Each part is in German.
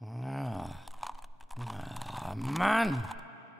Ah, Mann!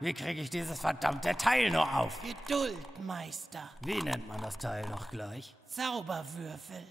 Wie kriege ich dieses verdammte Teil nur auf? Geduld, Meister. Wie nennt man das Teil noch gleich? Zauberwürfel.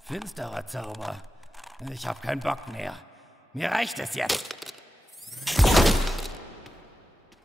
Finsterer Zauber. Ich hab keinen Bock mehr. Mir reicht es jetzt.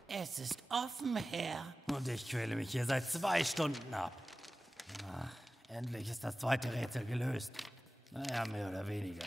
Es ist offen, Herr. Und ich quäle mich hier seit zwei Stunden ab. Na, endlich ist das zweite Rätsel gelöst. Naja, mehr oder weniger.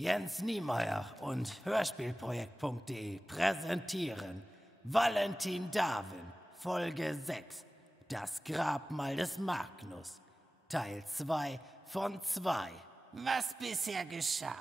Jens Niemeyer und Hörspielprojekt.de präsentieren Valentin Darwin, Folge 6, Das Grabmal des Magnus, Teil 2 von 2. Was bisher geschah?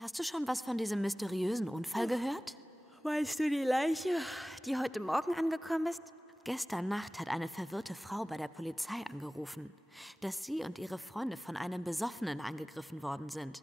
Hast du schon was von diesem mysteriösen Unfall gehört? Meinst du die Leiche, die heute Morgen angekommen ist? Gestern Nacht hat eine verwirrte Frau bei der Polizei angerufen, dass sie und ihre Freunde von einem Besoffenen angegriffen worden sind,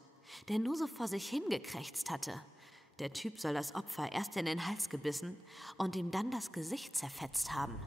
der nur so vor sich hingekrächzt hatte. Der Typ soll das Opfer erst in den Hals gebissen und ihm dann das Gesicht zerfetzt haben.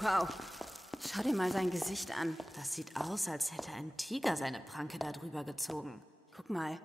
Wow. Schau dir mal sein Gesicht an. Das sieht aus, als hätte ein Tiger seine Pranke darüber gezogen. Guck mal.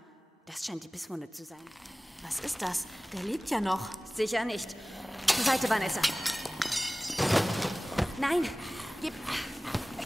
Das scheint die Bisswunde zu sein. Was ist das? Der lebt ja noch. Sicher nicht. Zur Seite, Vanessa. Nein! Gib.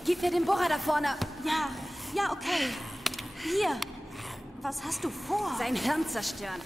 Gib mir den Bohrer da vorne. Ja, ja, okay. Hier. Was hast du vor? Sein Hirn zerstören.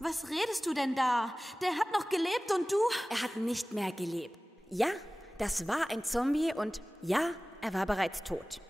Was redest du denn da? Der hat noch gelebt und du? Er hat nicht mehr gelebt. Ja, das war ein Zombie und ja, er war bereits tot.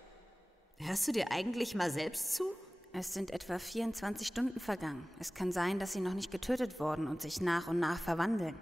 Hörst du dir eigentlich mal selbst zu? Es sind etwa 24 Stunden vergangen. Es kann sein, dass sie noch nicht getötet wurden und sich nach und nach verwandeln.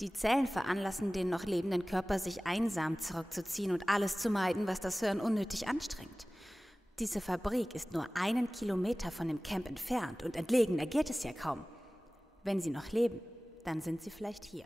Die Zellen veranlassen den noch lebenden Körper, sich einsam zurückzuziehen und alles zu meiden, was das Hirn unnötig anstrengt. Diese Fabrik ist nur einen Kilometer von dem Camp entfernt und entlegener geht es ja kaum. Wenn sie noch leben, dann sind sie vielleicht hier.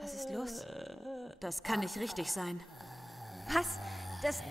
Was ist los? Das kann nicht richtig sein. Was? Das,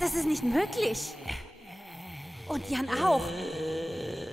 das ist nicht möglich. Und Jan auch.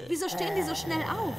Wieso stehen die so schnell auf?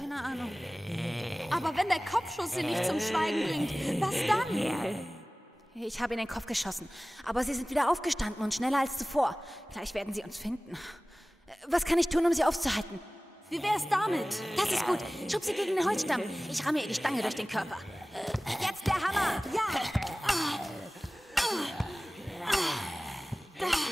Keine Ahnung. Aber wenn der Kopfschuss sie nicht zum Schweigen bringt, was dann? Ich habe in den Kopf geschossen. Aber sie sind wieder aufgestanden und schneller als zuvor. Gleich werden sie uns finden. Was kann ich tun, um sie aufzuhalten? Wie wär's damit? Das ist gut. Schub sie gegen den Holzstamm. Ich ramme ihr die Stange durch den Körper. Jetzt der Hammer! Ja!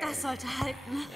Das sollte halten.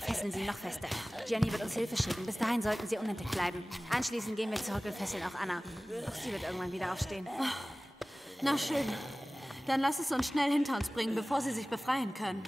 Fesseln Sie noch fester. Jenny wird uns Hilfe schicken. Bis dahin sollten Sie unentdeckt bleiben. Anschließend gehen wir zurück und fesseln auch Anna. Auch sie wird irgendwann wieder aufstehen. Na schön. Dann lass es uns schnell hinter uns bringen, bevor sie sich befreien können.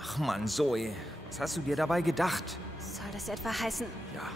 Ach Mann, Zoe, was hast du dir dabei gedacht? Soll das etwa heißen? Ja,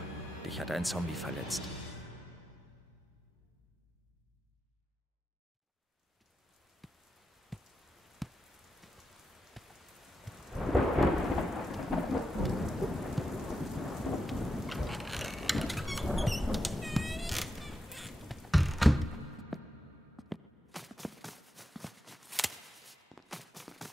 dich hat ein Zombie verletzt.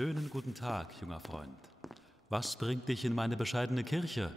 Schönen guten Tag, junger Freund. Was bringt dich in meine bescheidene Kirche?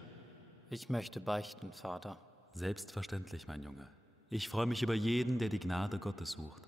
Ich möchte beichten, Vater. Selbstverständlich, mein Junge. Ich freue mich über jeden, der die Gnade Gottes sucht.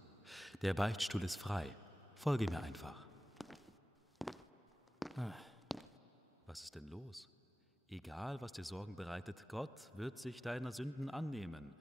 Der Beichtstuhl ist frei. Folge mir einfach. Was ist denn los? Egal, was dir Sorgen bereitet, Gott wird sich deiner Sünden annehmen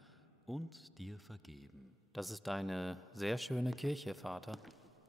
und dir vergeben. Das ist eine sehr schöne Kirche, Vater.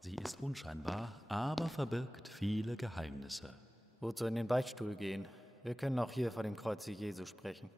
Sie ist unscheinbar, aber verbirgt viele Geheimnisse. Wozu in den Beichtstuhl gehen? Wir können auch hier vor dem Kreuze Jesu sprechen.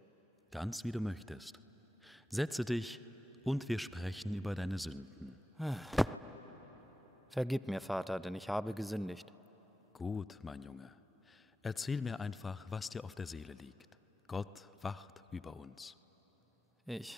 Ganz wie du möchtest. Setze dich und wir sprechen über deine Sünden. Vergib mir, Vater, denn ich habe gesündigt. Gut, mein Junge. Erzähl mir einfach, was dir auf der Seele liegt. Gott wacht über uns. Ich.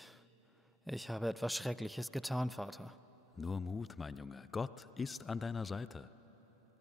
Ich habe etwas Schreckliches getan, Vater. Nur Mut, mein Junge. Gott ist an deiner Seite.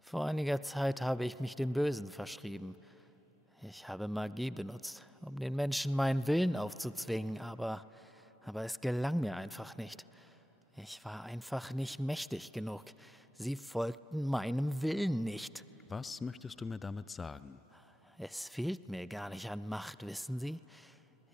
Vor einiger Zeit habe ich mich dem Bösen verschrieben. Ich habe Magie benutzt, um den Menschen meinen Willen aufzuzwingen, aber, aber es gelang mir einfach nicht. Ich war einfach nicht mächtig genug. Sie folgten meinem Willen nicht. Was möchtest du mir damit sagen? Es fehlt mir gar nicht an Macht, wissen Sie?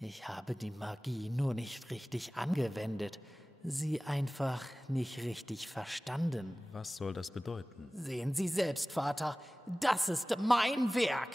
Ich habe die Magie nur nicht richtig angewendet. Sie einfach nicht richtig verstanden. Was soll das bedeuten? Sehen Sie selbst, Vater. Das ist mein Werk.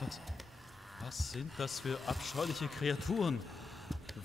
Was, was sind das für abscheuliche Kreaturen?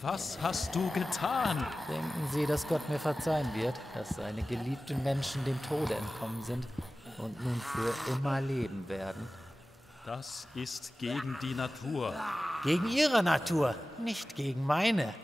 Was hast du getan? Denken Sie, dass Gott mir verzeihen wird, dass seine geliebten Menschen dem Tode entkommen sind und nun für immer leben werden? Das ist gegen die Natur. Gegen Ihre Natur, nicht gegen meine.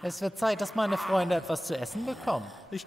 Es wird Zeit, dass meine Freunde etwas zu essen bekommen. Ich,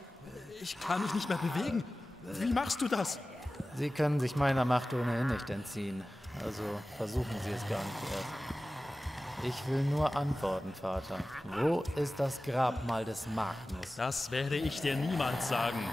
ich kann mich nicht mehr bewegen. Wie machst du das? Sie können sich meiner Macht ohnehin nicht entziehen. Also versuchen Sie es gar nicht erst. Ich will nur antworten, Vater. Wo ist das Grabmal des Magnus? Das werde ich dir niemals sagen.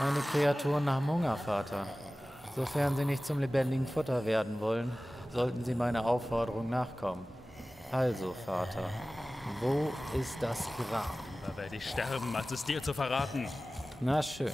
Meine Kreaturen haben Hunger, Vater. Sofern sie nicht zum lebendigen Futter werden wollen, sollten sie meiner Aufforderung nachkommen. Also, Vater, wo ist das Grab? Da werde ich sterben, als es dir zu verraten. Na schön.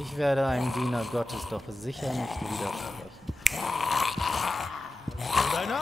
Ich werde einem Diener Gottes doch sicher nicht widersprechen. Deine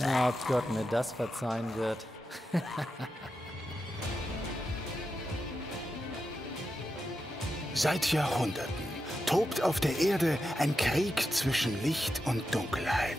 Na, ob Gott mir das verzeihen wird. Seit Jahrhunderten tobt auf der Erde ein Krieg zwischen Licht und Dunkelheit.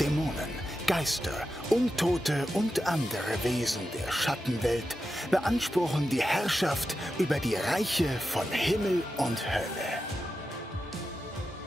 Dämonen, Geister, Untote und andere Wesen der Schattenwelt beanspruchen die Herrschaft über die Reiche von Himmel und Hölle.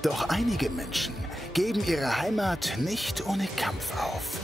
Doch einige Menschen geben ihre Heimat nicht ohne Kampf auf.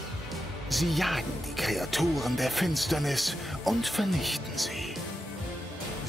Sie jagen die Kreaturen der Finsternis und vernichten sie.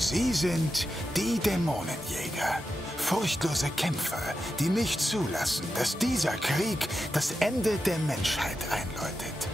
Sie sind die Dämonenjäger. Furchtlose Kämpfer, die nicht zulassen, dass dieser Krieg das Ende der Menschheit einläutet.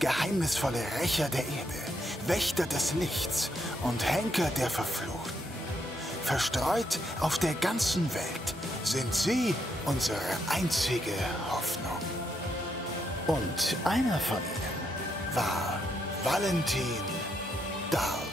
Geheimnisvolle Rächer der Erde, Wächter des Lichts und Henker der Verfluchten. Verstreut auf der ganzen Welt sind sie unsere einzige Hoffnung. Und einer von ihnen war Valentin Darwin.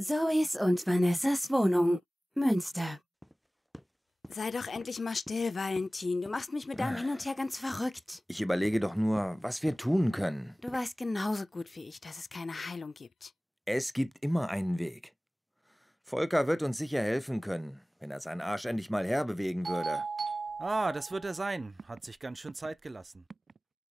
Zoes und Vanessas Wohnung, Münster. Sei doch endlich mal still, Valentin. Du machst mich mit deinem Hin und Her ganz verrückt. Ich überlege doch nur, was wir tun können. Du weißt genauso gut wie ich, dass es keine Heilung gibt. Es gibt immer einen Weg. Volker wird uns sicher helfen können, wenn er seinen Arsch endlich mal herbewegen würde. Ah, das wird er sein. Hat sich ganz schön Zeit gelassen.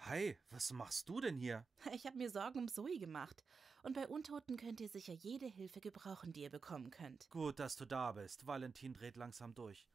Hi, was machst du denn hier? Ich habe mir Sorgen um Zoe gemacht. Und bei Untoten könnt ihr sicher jede Hilfe gebrauchen, die ihr bekommen könnt. Gut, dass du da bist. Valentin dreht langsam durch.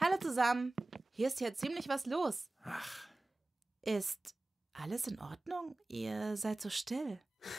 Hallo zusammen. Hier ist ja ziemlich was los. Ach, Ist alles in Ordnung? Ihr seid so still.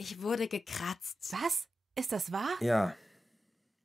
Ich wurde gekratzt. Was? Ist das wahr? ja.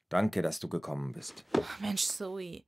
Danke, dass du gekommen bist. Ach, Mensch, Zoe.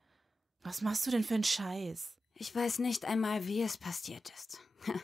Was machst du denn für einen Scheiß? Ich weiß nicht einmal, wie es passiert ist.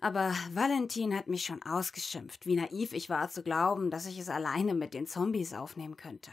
Aber Valentin hat mich schon ausgeschimpft, wie naiv ich war zu glauben, dass ich es alleine mit den Zombies aufnehmen könnte.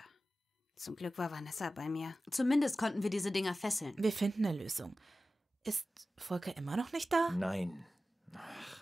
Zum Glück war Vanessa bei mir. Zumindest konnten wir diese Dinger fesseln. Wir finden eine Lösung. Ist Volker immer noch nicht da? Nein. Ach.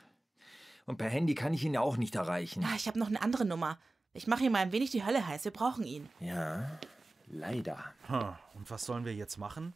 Und per Handy kann ich ihn auch nicht erreichen. Ah, ich habe noch eine andere Nummer. Ich mache ihm mal ein wenig die Hölle heiß. Wir brauchen ihn. Ja, leider. Hm, und was sollen wir jetzt machen?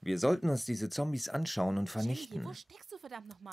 Wir sollten uns diese Zombies anschauen und vernichten. wo steckst?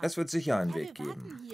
Es wird sicher einen ja, Weg geben.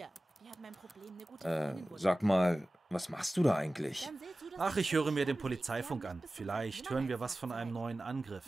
Äh, sag mal, was machst du da eigentlich? Ach, ich höre mir den. Polizeifunk an. Vielleicht hören wir was von einem neuen Angriff.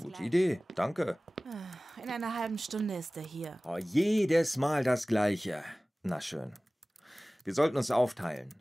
Gute. Idee, danke. In einer halben Stunde ist er hier. Oh, jedes Mal das Gleiche. Na schön. Wir sollten uns aufteilen.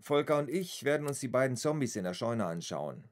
Volker und ich werden uns die beiden Zombies in der Scheune anschauen.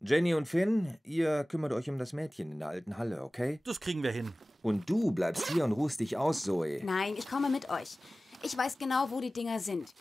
Jenny und Finn, ihr kümmert euch um das Mädchen in der alten Halle, okay? Das kriegen wir hin. Und du bleibst hier und ruhst dich aus, Zoe. Nein, ich komme mit euch. Ich weiß genau, wo die Dinger sind.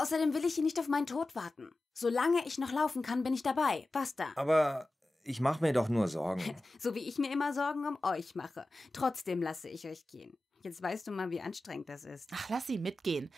Außerdem will ich hier nicht auf meinen Tod warten. Solange ich noch laufen kann, bin ich dabei. Basta. Aber ich mache mir doch nur Sorgen. So wie ich mir immer Sorgen um euch mache. Trotzdem lasse ich euch gehen. Jetzt weißt du mal, wie anstrengend das ist. Ach, lass sie mitgehen.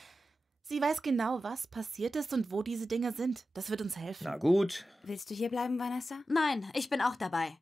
Sie weiß genau, was passiert ist und wo diese Dinge sind. Das wird uns helfen. Na gut. Willst du hier bleiben, Vanessa? Nein, ich bin auch dabei.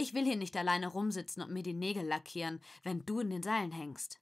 Ich will hier nicht alleine rumsitzen und mir die Nägel lackieren, wenn du in den Seilen hängst.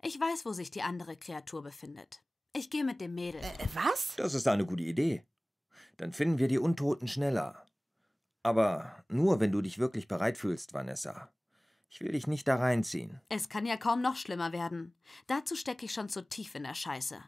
Ich weiß, wo sich die andere Kreatur befindet. Ich gehe mit dem Mädel. Äh, was? Das ist eine gute Idee. Dann finden wir die Untoten schneller. Aber nur, wenn du dich wirklich bereit fühlst, Vanessa. Ich will dich nicht da reinziehen. Es kann ja kaum noch schlimmer werden. Dazu stecke ich schon zu tief in der Scheiße.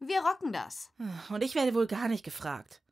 Wir rocken das. Und ich werde wohl gar nicht gefragt.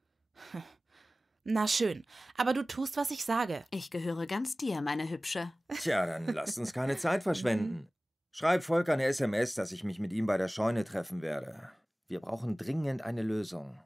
Na schön, aber du tust, was ich sage. Ich gehöre ganz dir, meine Hübsche. Tja, dann lasst uns keine Zeit verschwenden. Schreib Volker eine SMS, dass ich mich mit ihm bei der Scheune treffen werde. Wir brauchen dringend eine Lösung.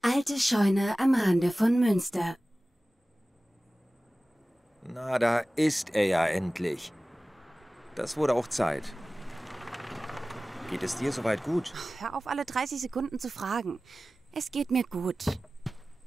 Alte Scheune am Rande von Münster. Na, da ist er ja endlich. Das wurde auch Zeit. Geht es dir soweit gut? Hör auf, alle 30 Sekunden zu fragen. Es geht mir gut.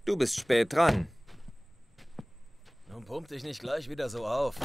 Du bist spät dran. Nun pump dich nicht gleich wieder so auf.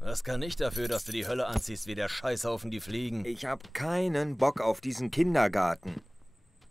Das kann nicht dafür, dass du die Hölle anziehst wie der Scheißhaufen, die fliegen. Ich hab keinen Bock auf diesen Kindergarten.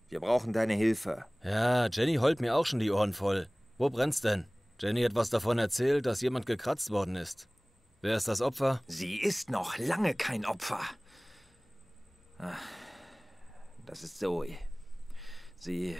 Wir brauchen deine Hilfe. Ja, Jenny heult mir auch schon die Ohren voll. Wo brennt's denn? Jenny hat was davon erzählt, dass jemand gekratzt worden ist. Wer ist das Opfer? Sie ist noch lange kein Opfer. Ach, das ist Zoe. Sie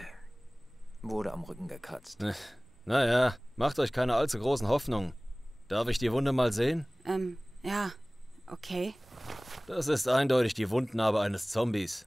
wurde am Rücken gekratzt. Äh, Naja, macht euch keine allzu großen Hoffnungen. Darf ich die Wunde mal sehen? Ähm, ja, okay. Das ist eindeutig die Wundnarbe eines Zombies.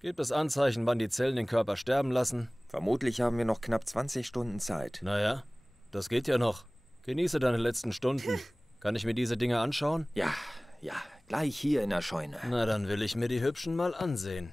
Gibt es Anzeichen, wann die Zellen den Körper sterben lassen? Vermutlich haben wir noch knapp 20 Stunden Zeit. Naja, das geht ja noch. Genieße deine letzten Stunden. Kann ich mir diese Dinge anschauen? Ja, ja, gleich hier in der Scheune. Na, dann will ich mir die Hübschen mal ansehen.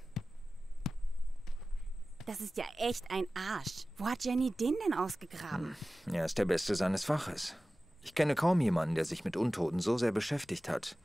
Das ist ja echt ein Arsch. Wo hat Jenny den denn ausgegraben? Er ist der Beste seines Faches. Ich kenne kaum jemanden, der sich mit Untoten so sehr beschäftigt hat.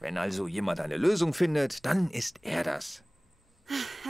Wenn also jemand eine Lösung findet, dann ist er das.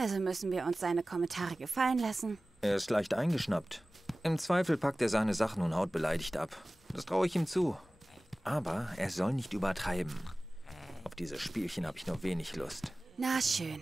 Also müssen wir uns seine Kommentare gefallen lassen. Er ist leicht eingeschnappt. Im Zweifel packt er seine Sachen und haut beleidigt ab. Das traue ich ihm zu. Aber er soll nicht übertreiben. Auf diese Spielchen habe ich nur wenig Lust. Na schön.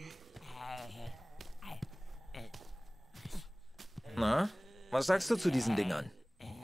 Na, was sagst du zu diesen Dingern?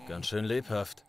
Ganz schön lebhaft.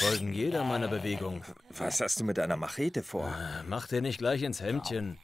Folgen jeder meiner Bewegung. Was hast du mit deiner Machete vor? Mach dir nicht gleich ins Hemdchen.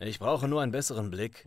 Ich brauche nur einen besseren Blick.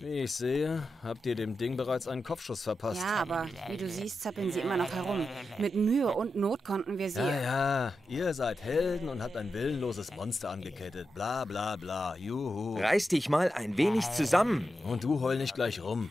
Wie ich sehe, habt ihr dem Ding bereits einen Kopfschuss verpasst. Ja, aber wie du siehst, zappeln sie immer noch herum. Mit Mühe und Not konnten wir sie. Ja, ja, ihr seid Helden und habt ein willenloses Monster angekettet. Bla bla bla, juhu. Reiß dich mal ein wenig zusammen. Und du heul nicht gleich rum.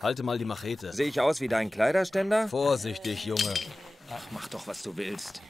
Halte mal die Machete. Sehe ich aus wie dein Kleiderständer? Vorsichtig, Junge. Ach, mach doch, was du willst.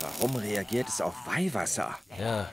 Warum reagiert es auf Weihwasser? Ja,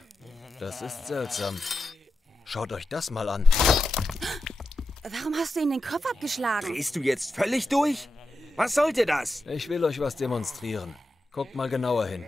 das ist seltsam. Schaut euch das mal an. Warum hast du ihm den Kopf abgeschlagen? Drehst du jetzt völlig durch? Was sollte das? Ich will euch was demonstrieren. Guckt mal genauer hin.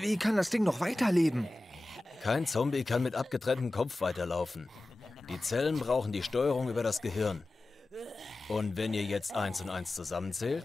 Wie kann das Ding noch weiterleben? Kein Zombie kann mit abgetrenntem Kopf weiterlaufen. Die Zellen brauchen die Steuerung über das Gehirn. Und wenn ihr jetzt eins und eins zusammenzählt?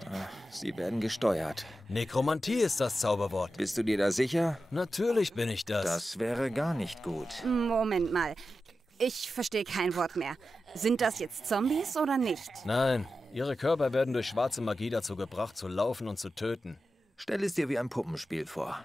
Sie werden gesteuert. Nekromantie ist das Zauberwort. Bist du dir da sicher? Natürlich bin ich das. Das wäre gar nicht gut. Moment mal. Ich verstehe kein Wort mehr. Sind das jetzt Zombies oder nicht? Nein, ihre Körper werden durch schwarze Magie dazu gebracht, zu laufen und zu töten. Stell es dir wie ein Puppenspiel vor.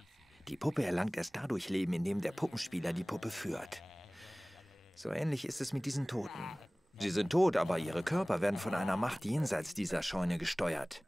Die Puppe erlangt erst dadurch Leben, indem der Puppenspieler die Puppe führt. So ähnlich ist es mit diesen Toten. Sie sind tot, aber ihre Körper werden von einer Macht jenseits dieser Scheune gesteuert.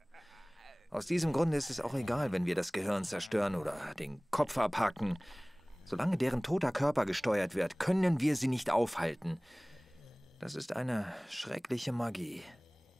Aus diesem Grunde ist es auch egal, wenn wir das Gehirn zerstören oder den Kopf abhacken. Solange deren toter Körper gesteuert wird, können wir sie nicht aufhalten. Das ist eine schreckliche Magie.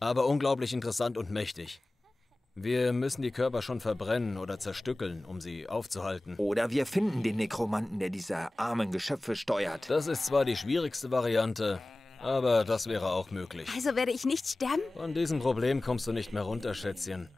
Aber unglaublich interessant und mächtig. Wir müssen die Körper schon verbrennen oder zerstückeln, um sie aufzuhalten. Oder wir finden den Nekromanten, der diese armen Geschöpfe steuert. Das ist zwar die schwierigste Variante, aber das wäre auch möglich. Also werde ich nicht sterben? Von diesem Problem kommst du nicht mehr runter, Schätzchen.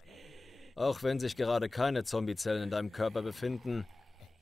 Auch wenn sich gerade keine Zombiezellen in deinem Körper befinden,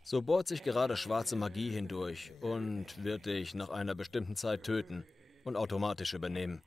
so bohrt sich gerade schwarze Magie hindurch und wird dich nach einer bestimmten Zeit töten und automatisch übernehmen.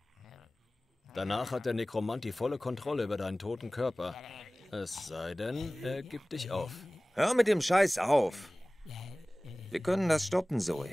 Danach hat der Nekromant die volle Kontrolle über deinen toten Körper. Es sei denn, er gibt dich auf. Hör mit dem Scheiß auf. Wir können das stoppen, Zoe.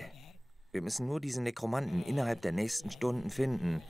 Wir müssen nur diesen Nekromanten innerhalb der nächsten Stunden finden.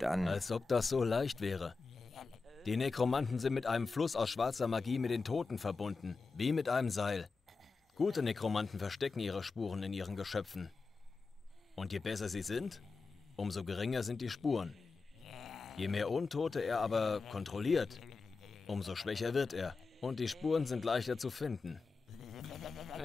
Dann. Als ob das so leicht wäre. Die Nekromanten sind mit einem Fluss aus schwarzer Magie mit den Toten verbunden, wie mit einem Seil. Gute Nekromanten verstecken ihre Spuren in ihren Geschöpfen. Und je besser sie sind, umso geringer sind die Spuren. Je mehr Untote er aber kontrolliert, umso schwächer wird er. Und die Spuren sind leichter zu finden.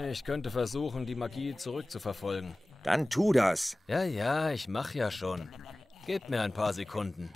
Ich könnte versuchen, die Magie zurückzuverfolgen. Dann tu das. Ja, ja, ich mach ja schon. Gib mir ein paar Sekunden.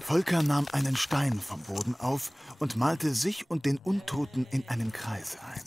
Volker nahm einen Stein vom Boden auf und malte sich und den Untoten in einen Kreis ein.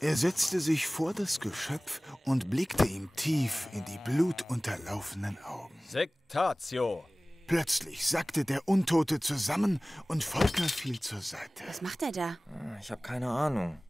Er setzte sich vor das Geschöpf und blickte ihm tief in die blutunterlaufenen Augen. Sektatio. Plötzlich sackte der Untote zusammen und Volker fiel zur Seite. Was macht er da? Ah, ich habe keine Ahnung.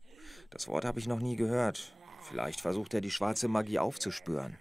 Das Wort habe ich noch nie gehört. Vielleicht versucht er die schwarze Magie aufzuspüren.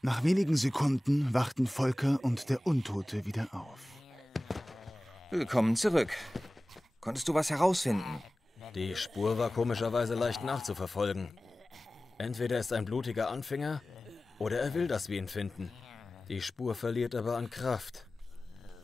Nach wenigen Sekunden wachten Volker und der Untote wieder auf. Willkommen zurück. Konntest du was herausfinden? Die Spur war komischerweise leicht nachzuverfolgen. Entweder ist ein blutiger Anfänger oder er will, dass wir ihn finden. Die Spur verliert aber an Kraft.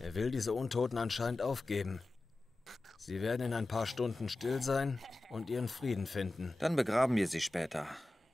Er will diese Untoten anscheinend aufgeben. Sie werden in ein paar Stunden still sein und ihren Frieden finden. Dann begraben wir sie später.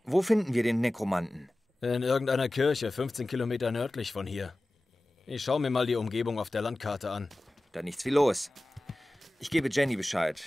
Wo finden wir den Nekromanten? In irgendeiner Kirche, 15 Kilometer nördlich von hier. Ich schaue mir mal die Umgebung auf der Landkarte an. Da nichts wie los. Ich gebe Jenny Bescheid.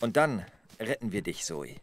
Und dann retten wir dich, Zoe.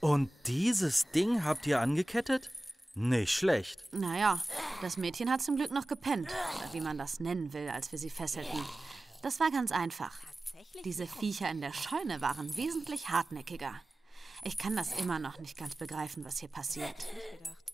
Und dieses Ding habt ihr angekettet? Nicht schlecht. Naja, das Mädchen hat zum Glück noch gepennt. Oder wie man das nennen will, als wir sie fesselten. Das war ganz einfach. Diese Viecher in der Scheune waren wesentlich hartnäckiger. Ich kann das immer noch nicht ganz begreifen, was hier passiert.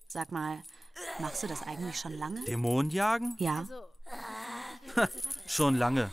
Sag mal, machst du das eigentlich schon lange? Dämonen jagen? Ja. Schon lange.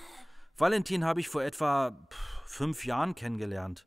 Valentin habe ich vor etwa fünf Jahren kennengelernt.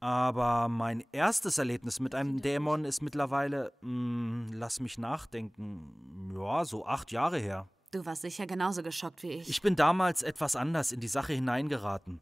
Aber mein erstes Erlebnis mit einem Dämon ist mittlerweile, mh, lass mich nachdenken, ja, so acht Jahre her. Du warst sicher genauso geschockt wie ich. Ich bin damals etwas anders in die Sache hineingeraten.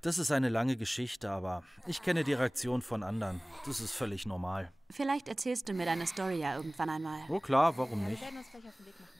Das ist eine lange Geschichte, aber ich kenne die Reaktion von anderen. Das ist völlig normal. Vielleicht erzählst du mir deine Story ja irgendwann einmal. Oh klar, warum nicht?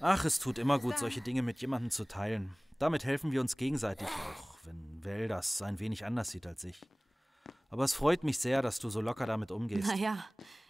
Ach, es tut immer gut, solche Dinge mit jemandem zu teilen. Damit helfen wir uns gegenseitig auch, wenn Vel das ein wenig anders sieht als ich. Aber es freut mich sehr, dass du so locker damit umgehst. Naja,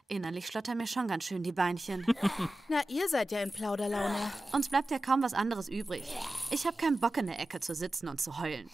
innerlich schlottern mir schon ganz schön die Beinchen. Na, ihr seid ja in Plauderlaune. Uns bleibt ja kaum was anderes übrig. Ich habe keinen Bock in der Ecke zu sitzen und zu heulen.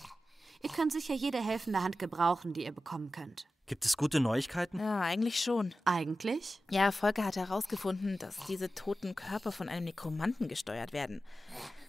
Ihr könnt sicher jede helfende Hand gebrauchen, die ihr bekommen könnt. Gibt es gute Neuigkeiten? Ja, eigentlich schon. Eigentlich? Ja, Volker hat herausgefunden, dass diese toten Körper von einem Nekromanten gesteuert werden.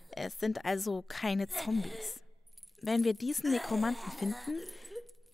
Es sind also keine Zombies. Wenn wir diesen Nekromanten finden,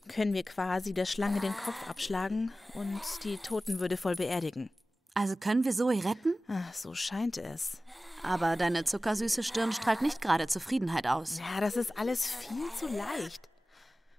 können wir quasi der Schlange den Kopf abschlagen und die Toten würdevoll beerdigen. Also können wir Zoe retten? Ach, so scheint es. Aber deine zuckersüße Stirn strahlt nicht gerade Zufriedenheit aus. Ja, das ist alles viel zu leicht.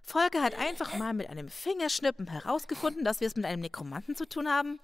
Volker hat einfach mal mit einem Fingerschnippen herausgefunden, dass wir es mit einem Nekromanten zu tun haben.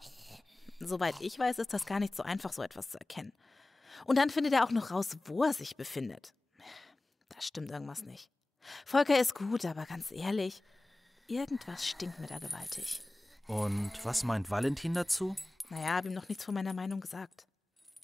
Soweit ich weiß, ist das gar nicht so einfach, so etwas zu erkennen. Und dann findet er auch noch raus, wo er sich befindet. Da stimmt irgendwas nicht. Volker ist gut, aber ganz ehrlich, irgendwas stinkt mir da gewaltig. Und was meint Valentin dazu? Naja, habe ihm noch nichts von meiner Meinung gesagt.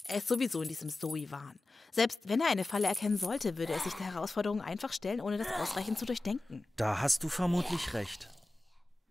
Er ist sowieso in diesem Zoe-Wahn. Selbst wenn er eine Falle erkennen sollte, würde er sich der Herausforderung einfach stellen, ohne das ausreichend zu durchdenken. Da hast du vermutlich recht.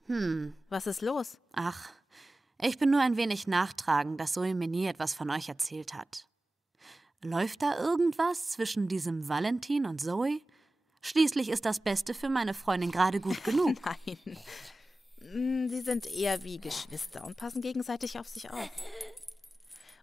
Hm, Was ist los? ach, ich bin nur ein wenig nachtragend, dass Zoe mir nie etwas von euch erzählt hat. Läuft da irgendwas zwischen diesem Valentin und Zoe? Schließlich ist das Beste für meine Freundin gerade gut genug. Nein. Mm, Sie sind eher wie Geschwister und passen gegenseitig auf sich auf.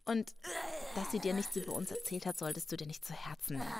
Und dass sie dir nichts über uns erzählt hat, solltest du dir nicht zu Herzen nehmen.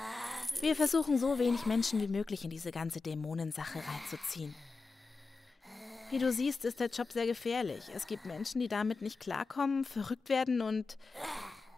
Wir versuchen so wenig Menschen wie möglich in diese ganze Dämonensache reinzuziehen. Wie du siehst, ist der Job sehr gefährlich. Es gibt Menschen, die damit nicht klarkommen, verrückt werden und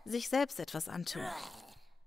sich selbst etwas antun.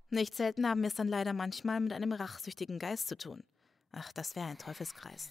Nicht selten haben wir es dann leider manchmal mit einem rachsüchtigen Geist zu tun. Ach, das wäre ein Teufelskreis.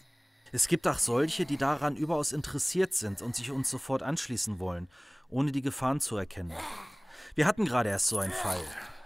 Es gibt auch solche, die daran überaus interessiert sind und sich uns sofort anschließen wollen, ohne die Gefahren zu erkennen. Wir hatten gerade erst so einen Fall.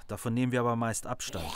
Davon nehmen wir aber meist Abstand.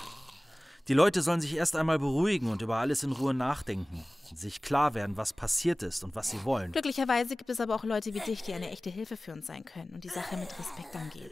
Die Leute sollen sich erst einmal beruhigen und über alles in Ruhe nachdenken. Sich klar werden, was passiert ist und was sie wollen. Glücklicherweise gibt es aber auch Leute wie dich, die eine echte Hilfe für uns sein können und die Sache mit Respekt angehen.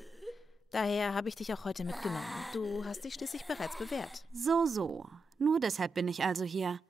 Daher habe ich dich auch heute mitgenommen. Du hast dich schließlich bereits bewährt. So, so. Nur deshalb bin ich also hier.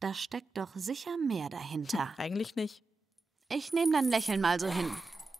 Da steckt doch sicher mehr dahinter. Eigentlich nicht. Ich nehme dein Lächeln mal so hin.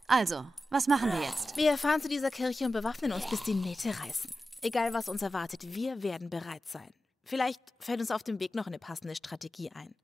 Also, was machen wir jetzt? Wir fahren zu dieser Kirche und bewaffnen uns, bis die Nähte reißen. Egal, was uns erwartet, wir werden bereit sein. Vielleicht fällt uns auf dem Weg noch eine passende Strategie ein.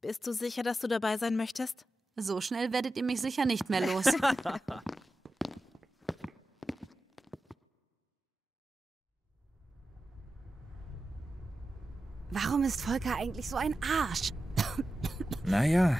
Bist du sicher, dass du dabei sein möchtest? So schnell werdet ihr mich sicher nicht mehr los. Warum ist Volker eigentlich so ein Arsch? Naja,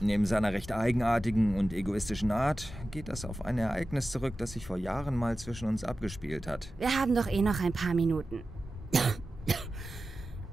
neben seiner recht eigenartigen und egoistischen Art geht das auf ein Ereignis zurück, das sich vor Jahren mal zwischen uns abgespielt hat. Wir haben doch eh noch ein paar Minuten.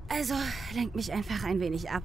Also, lenk mich einfach ein wenig ab.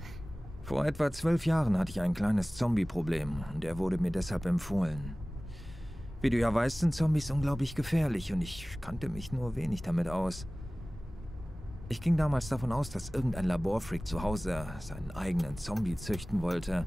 Vor etwa zwölf Jahren hatte ich ein kleines Zombie-Problem und er wurde mir deshalb empfohlen. Wie du ja weißt, sind Zombies unglaublich gefährlich und ich kannte mich nur wenig damit aus. Ich ging damals davon aus, dass irgendein Laborfreak zu Hause seinen eigenen Zombie züchten wollte.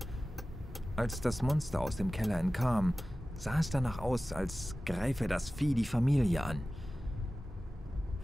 Als das Monster aus dem Keller entkam, sah es danach aus, als greife das Vieh die Familie an.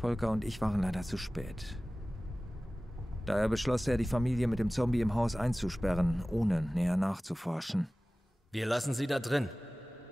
Volker und ich waren leider zu spät. Daher beschloss er, die Familie mit dem Zombie im Haus einzusperren, ohne näher nachzuforschen. Wir lassen sie da drin.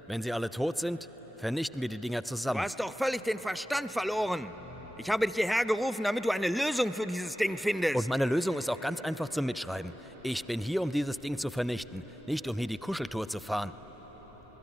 Wenn sie alle tot sind, vernichten wir die Dinger zusammen. Du hast doch völlig den Verstand verloren. Ich habe dich hierher gerufen, damit du eine Lösung für dieses Ding findest. Und meine Lösung ist auch ganz einfach zum Mitschreiben. Ich bin hier, um dieses Ding zu vernichten, nicht um hier die Kuscheltour zu fahren.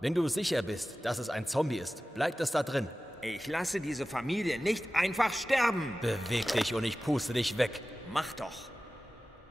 Wenn du sicher bist, dass es ein Zombie ist, bleibt es da drin. Ich lasse diese Familie nicht einfach sterben. Beweg dich und ich puste dich weg. Mach doch.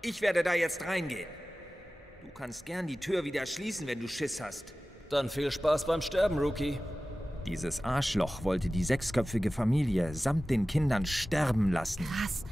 Ich werde da jetzt reingehen. Du kannst gern die Tür wieder schließen, wenn du Schiss hast. Dann viel Spaß beim Sterben, Rookie. Dieses Arschloch wollte die sechsköpfige Familie samt den Kindern sterben lassen. Krass.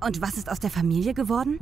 Und was ist aus der Familie geworden?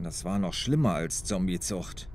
Das war noch schlimmer als Zombiezucht.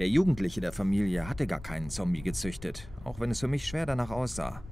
Der Jugendliche der Familie hatte gar keinen Zombie gezüchtet, auch wenn es für mich schwer danach aussah.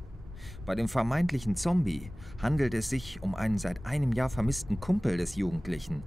Bei dem vermeintlichen Zombie handelt es sich um einen seit einem Jahr vermissten Kumpel des Jugendlichen.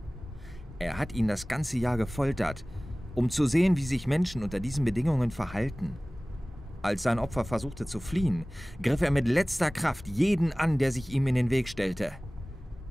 Er hat ihn das ganze Jahr gefoltert, um zu sehen, wie sich Menschen unter diesen Bedingungen verhalten. Als sein Opfer versuchte zu fliehen, griff er mit letzter Kraft jeden an, der sich ihm in den Weg stellte.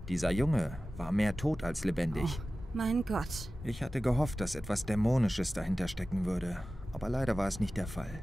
Dieser Junge war mehr tot als lebendig. Mein Gott. Ich hatte gehofft, dass etwas Dämonisches dahinter stecken würde, aber leider war es nicht der Fall.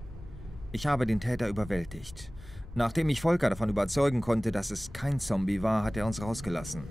Ich habe den Täter überwältigt. Nachdem ich Volker davon überzeugen konnte, dass es kein Zombie war, hat er uns rausgelassen.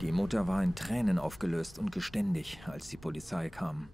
Die Mutter war in Tränen aufgelöst und geständig, als die Polizei kam.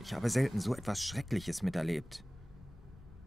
Ich habe selten so etwas Schreckliches miterlebt.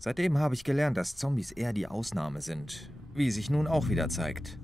Seitdem habe ich gelernt, dass Zombies eher die Ausnahme sind, wie sich nun auch wieder zeigt.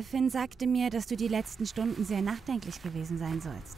Finn sagte mir, dass du die letzten Stunden sehr nachdenklich gewesen sein sollst.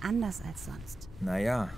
Anders als sonst. Naja,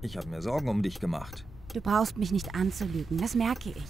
ich habe mir Sorgen um dich gemacht. Du brauchst mich nicht anzulügen, das merke ich.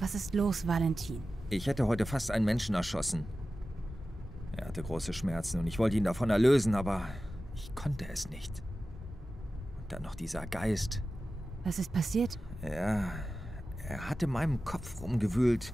Was ist los, Valentin? Ich hätte heute fast einen Menschen erschossen. Er hatte große Schmerzen und ich wollte ihn davon erlösen, aber ich konnte es nicht. Und dann noch dieser Geist. Was ist passiert? Ja, er hat in meinem Kopf rumgewühlt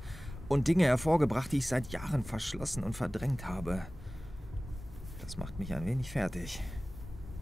und Dinge hervorgebracht, die ich seit Jahren verschlossen und verdrängt habe. Das macht mich ein wenig fertig.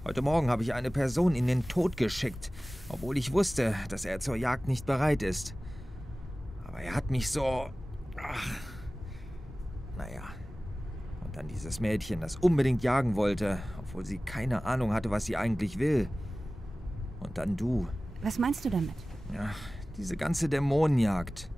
Heute Morgen habe ich eine Person in den Tod geschickt, obwohl ich wusste, dass er zur Jagd nicht bereit ist. Aber er hat mich so... Ach. Naja. Und dann dieses Mädchen, das unbedingt jagen wollte, obwohl sie keine Ahnung hatte, was sie eigentlich will. Und dann du. Was meinst du damit? Ja, diese ganze Dämonenjagd.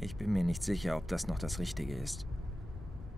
Ich bin mir nicht sicher, ob das noch das Richtige ist.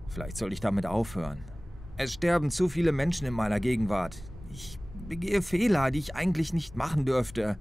Vielleicht soll ich damit aufhören. Es sterben zu viele Menschen in meiner Gegenwart. Ich begehe Fehler, die ich eigentlich nicht machen dürfte.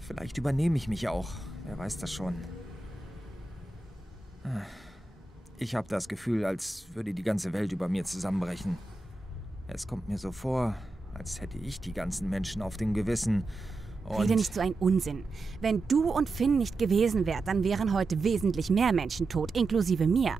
Vielleicht übernehme ich mich auch. Wer weiß das schon. Ich habe das Gefühl, als würde die ganze Welt über mir zusammenbrechen. Es kommt mir so vor, als hätte ich die ganzen Menschen auf dem Gewissen. Und Rede nicht so ein Unsinn. Wenn du und Finn nicht gewesen wärt, dann wären heute wesentlich mehr Menschen tot, inklusive mir.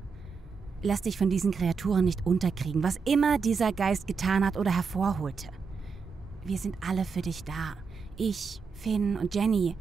Lass dich von diesen Kreaturen nicht unterkriegen, was immer dieser Geist getan hat oder hervorholte. Wir sind alle für dich da. Ich, Finn und Jenny.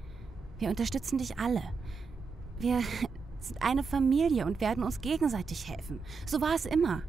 Wir unterstützen dich alle. Wir sind eine Familie und werden uns gegenseitig helfen. So war es immer.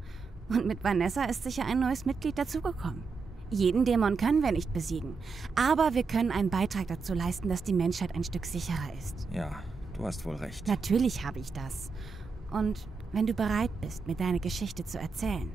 Und mit Vanessa ist sicher ein neues Mitglied dazugekommen. Jeden Dämon können wir nicht besiegen. Aber wir können einen Beitrag dazu leisten, dass die Menschheit ein Stück sicherer ist. Ja, du hast wohl recht. Natürlich habe ich das. Und wenn du bereit bist, mir deine Geschichte zu erzählen,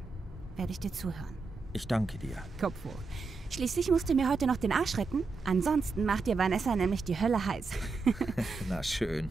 werde ich dir zuhören. Ich danke dir. Kopf hoch. Schließlich musst du mir heute noch den Arsch retten. Ansonsten macht dir Vanessa nämlich die Hölle heiß. Na schön.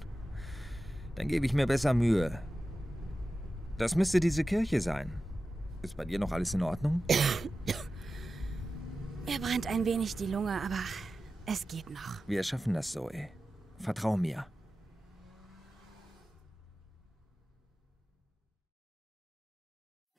Dann gebe ich mir besser Mühe. Das müsste diese Kirche sein. Ist bei dir noch alles in Ordnung? Mir brennt ein wenig die Lunge, aber es geht noch. Wir schaffen das, Zoe. Vertrau mir.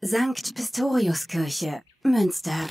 Sankt Pistoriuskirche, Münster.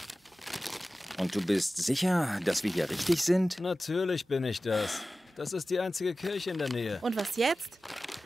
Und du bist sicher, dass wir hier richtig sind? Natürlich bin ich das. Das ist die einzige Kirche in der Nähe. Und was jetzt?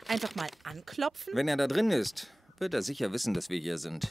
Einfach mal anklopfen? Wenn er da drin ist, wird er sicher wissen, dass wir hier sind.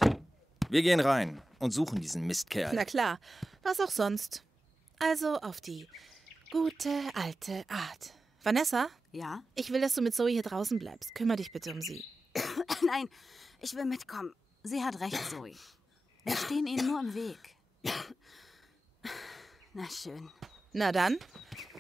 Wir gehen rein und suchen diesen Mistkerl. Na klar, was auch sonst. Also auf die gute alte Art. Vanessa? Ja? Ich will, dass du mit Zoe hier draußen bleibst. Kümmer dich bitte um sie. Nein, ich will mitkommen. Sie hat recht, Zoe. Wir stehen ihnen nur im Weg. Na schön. Na dann,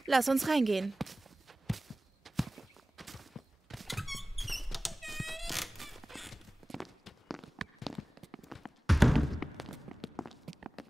lass uns reingehen.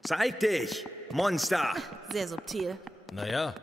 Zeig dich, Monster! Sehr subtil. Naja,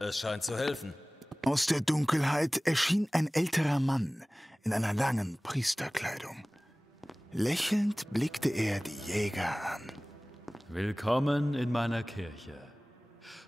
es scheint zu helfen. Aus der Dunkelheit erschien ein älterer Mann in einer langen Priesterkleidung. Lächelnd blickte er die Jäger an. Willkommen in meiner Kirche.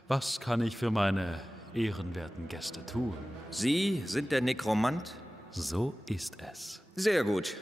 Was kann ich für meine ehrenwerten Gäste tun? Sie sind der Nekromant? So ist es. Sehr gut.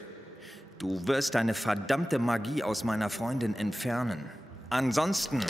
Du wirst deine verdammte Magie aus meiner Freundin entfernen. Ansonsten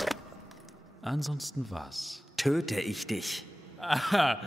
Ansonsten was? töte ich dich. Aha,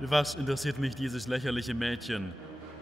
was interessiert mich dieses lächerliche Mädchen?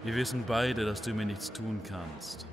Wir wissen beide, dass du mir nichts tun kannst.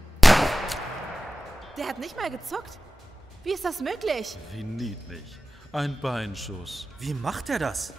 Der hat nicht mal gezuckt. Wie ist das möglich? Wie niedlich. Ein Beinschuss. Wie macht er das?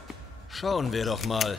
Schauen wir doch mal.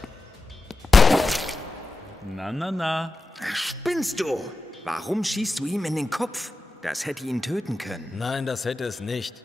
Na, na, na. Spinnst du? Warum schießt du ihm in den Kopf? Das hätte ihn töten können. Nein, das hätte es nicht.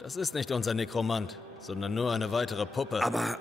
Das ist nicht unser Nekromant, sondern nur eine weitere Puppe. Aber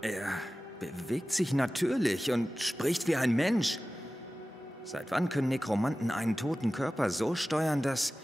er bewegt sich natürlich und spricht wie ein Mensch. Seit wann können Nekromanten einen toten Körper so steuern, dass.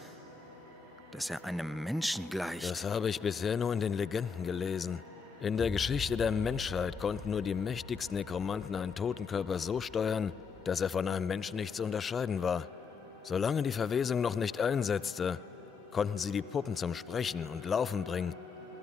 dass er einem Menschen gleicht? Das habe ich bisher nur in den Legenden gelesen. In der Geschichte der Menschheit konnten nur die mächtigsten Nekromanten einen toten Körper so steuern, dass er von einem Menschen nicht zu unterscheiden war. Solange die Verwesung noch nicht einsetzte, konnten sie die Puppen zum Sprechen und Laufen bringen,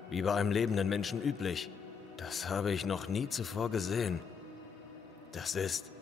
wie bei einem lebenden Menschen üblich. Das habe ich noch nie zuvor gesehen. Das ist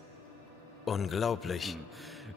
unglaublich.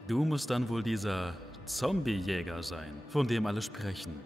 Du musst dann wohl dieser Zombie-Jäger sein, von dem alle sprechen.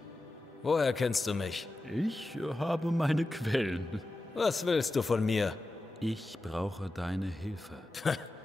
Woher kennst du mich? Ich habe meine Quellen. Was willst du von mir? Ich brauche deine Hilfe.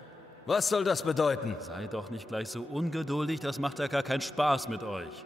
Was soll das bedeuten? Sei doch nicht gleich so ungeduldig, das macht ja gar keinen Spaß mit euch.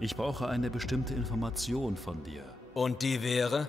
Ich brauche eine bestimmte Information von dir. Und die wäre?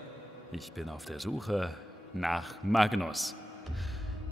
Ich bin auf der Suche nach Magnus.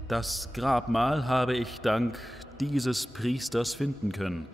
Das Grabmal habe ich dank dieses Priesters finden können,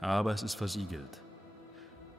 aber es ist versiegelt.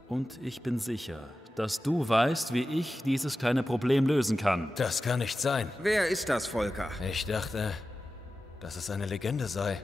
Und ich bin sicher, dass du weißt, wie ich dieses kleine Problem lösen kann. Das kann nicht sein. Wer ist das, Volker? Ich dachte, dass es eine Legende sei.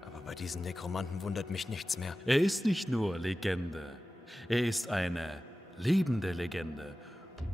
Aber bei diesen Nekromanten wundert mich nichts mehr. Er ist nicht nur Legende, er ist eine lebende Legende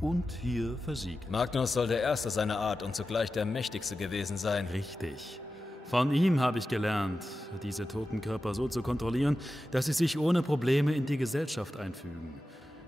und hier versiegt. Magnus soll der Erste seiner Art und zugleich der Mächtigste gewesen sein. Richtig. Von ihm habe ich gelernt, diese toten Körper so zu kontrollieren, dass sie sich ohne Probleme in die Gesellschaft einfügen,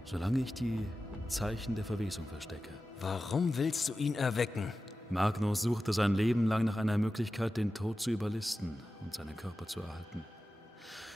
solange ich die Zeichen der Verwesung verstecke. Warum willst du ihn erwecken? Magnus suchte sein Leben lang nach einer Möglichkeit, den Tod zu überlisten und seinen Körper zu erhalten.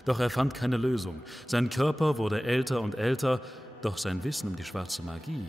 Doch er fand keine Lösung. Sein Körper wurde älter und älter, doch sein Wissen um die schwarze Magie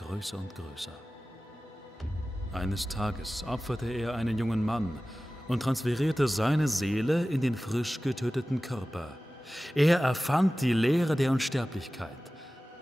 größer und größer. Eines Tages opferte er einen jungen Mann und transferierte seine Seele in den frisch getöteten Körper. Er erfand die Lehre der Unsterblichkeit,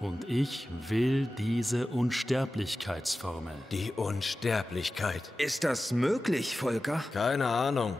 Und ich will diese Unsterblichkeitsformel. Die Unsterblichkeit. Ist das möglich, Volker? Keine Ahnung.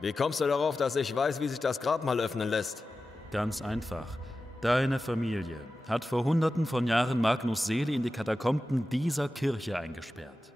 Wie kommst du darauf, dass ich weiß, wie sich das Grab mal öffnen lässt? Ganz einfach. Deine Familie hat vor hunderten von Jahren Magnus Seele in die Katakomben dieser Kirche eingesperrt.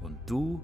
Und du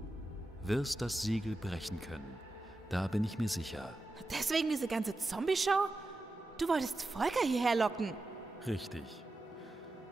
wirst das Siegel brechen können. Da bin ich mir sicher. Deswegen diese ganze Zombie-Show? Du wolltest Volker hierher locken. Richtig.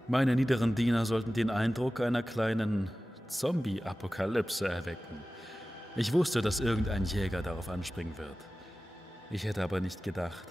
Meine niederen Diener sollten den Eindruck einer kleinen Zombie-Apokalypse erwecken. Ich wusste, dass irgendein Jäger darauf anspringen wird. Ich hätte aber nicht gedacht,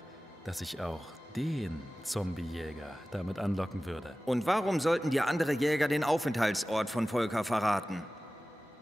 dass ich auch den Zombie-Jäger damit anlocken würde. Und warum sollten dir andere Jäger den Aufenthaltsort von Volker verraten?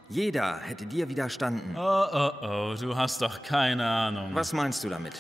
Jeder hätte dir widerstanden. Oh, oh, oh, du hast doch keine Ahnung. Was meinst du damit?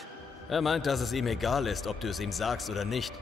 Er meint, dass es ihm egal ist, ob du es ihm sagst oder nicht.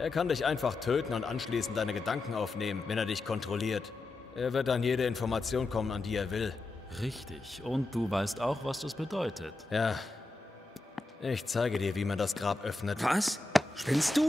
Er kann dich einfach töten und anschließend deine Gedanken aufnehmen, wenn er dich kontrolliert. Er wird an jede Information kommen, an die er will. Richtig. Und du weißt auch, was das bedeutet. Ja. Ich zeige dir, wie man das Grab öffnet. Was? Spinnst du?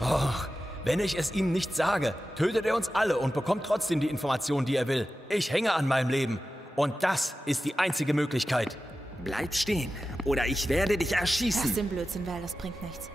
Och, wenn ich es ihm nicht sage, tötet er uns alle und bekommt trotzdem die Information, die er will. Ich hänge an meinem Leben. Und das ist die einzige Möglichkeit. Bleib stehen, oder ich werde dich Lass erschießen. den Blödsinn, Val, das bringt nichts.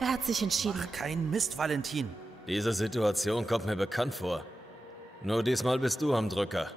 Er hat sich entschieden. Ach, kein Mist, Valentin. Diese Situation kommt mir bekannt vor. Nur diesmal bist du am Drücker.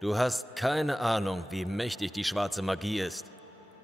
Du hast keine Ahnung, wie mächtig die schwarze Magie ist.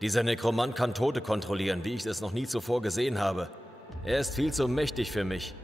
Dieser Nekromant kann Tote kontrollieren, wie ich es noch nie zuvor gesehen habe. Er ist viel zu mächtig für mich.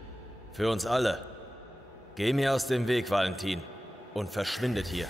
Für uns alle. Geh mir aus dem Weg, Valentin. Und verschwindet hier.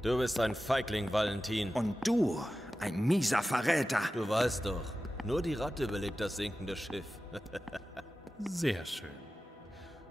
Du bist ein Feigling, Valentin. Und du, ein mieser Verräter. Du weißt doch, nur die Ratte überlebt das sinkende Schiff. Sehr schön.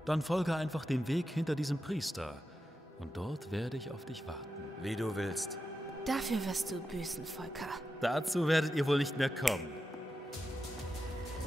Dann folge einfach dem Weg hinter diesem Priester. Und dort werde ich auf dich warten. Wie du willst. Dafür wirst du büßen, Volker. Dazu werdet ihr wohl nicht mehr kommen.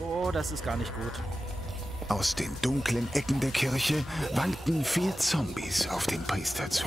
Oh, das ist gar nicht gut. Aus den dunklen Ecken der Kirche wankten vier Zombies auf den Priester zu.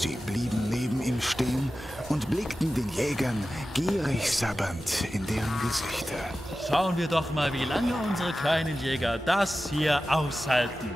Sie blieben neben ihm stehen und blickten den Jägern gierig sabbernd in deren Gesichter. Schauen wir doch mal, wie lange unsere kleinen Jäger das hier aushalten.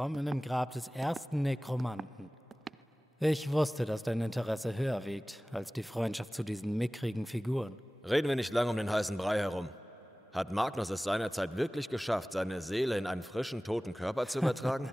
Willkommen im Grab des ersten Nekromanten. Ich wusste, dass dein Interesse höher wiegt als die Freundschaft zu diesen mickrigen Figuren. Reden wir nicht lange um den heißen Brei herum. Hat Magnus es seinerzeit wirklich geschafft, seine Seele in einen frischen, toten Körper zu übertragen?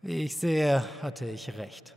Wie ich sehe, hatte ich recht.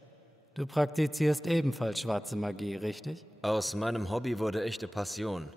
Du praktizierst ebenfalls schwarze Magie, richtig? Aus meinem Hobby wurde echte Passion.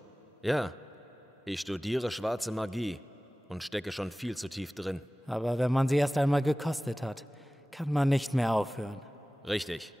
Ja, ich studiere schwarze Magie und stecke schon viel zu tief drin. Aber wenn man sie erst einmal gekostet hat, kann man nicht mehr aufhören. Richtig.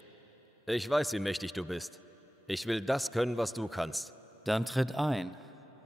Ich weiß, wie mächtig du bist. Ich will das können, was du kannst. Dann tritt ein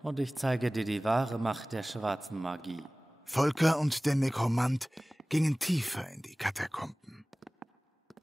und ich zeige dir die wahre Macht der schwarzen Magie. Volker und der Nekromant gingen tiefer in die Katakomben.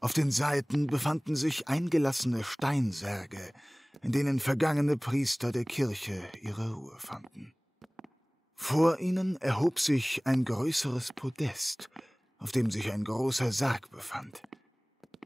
Auf den Seiten befanden sich eingelassene Steinsärge, in denen vergangene Priester der Kirche ihre Ruhe fanden. Vor ihnen erhob sich ein größeres Podest, auf dem sich ein großer Sarg befand.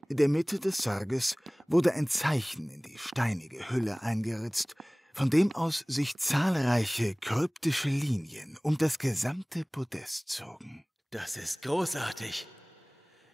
In der Mitte des Sarges wurde ein Zeichen in die steinige Hülle eingeritzt, von dem aus sich zahlreiche kryptische Linien um das gesamte Podest zogen. Das ist großartig.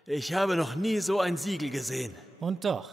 Ich habe noch nie so ein Siegel gesehen. Und doch,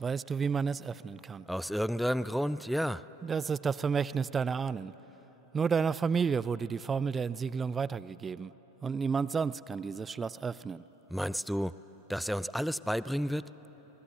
weißt du, wie man es öffnen kann? Aus irgendeinem Grund, ja. Das ist das Vermächtnis deiner Ahnen. Nur deiner Familie wurde die Formel der Entsiegelung weitergegeben. Und niemand sonst kann dieses Schloss öffnen. Meinst du, dass er uns alles beibringen wird?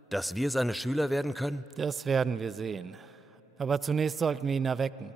Dass wir seine Schüler werden können? Das werden wir sehen. Aber zunächst sollten wir ihn erwecken.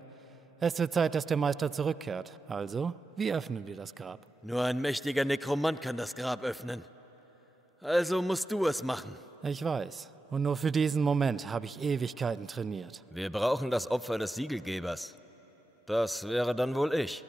Es wird Zeit, dass der Meister zurückkehrt. Also, wie öffnen wir das Grab? Nur ein mächtiger Nekromant kann das Grab öffnen. Also musst du es machen. Ich weiß. Und nur für diesen Moment habe ich Ewigkeiten trainiert. Wir brauchen das Opfer des Siegelgebers. Das wäre dann wohl ich.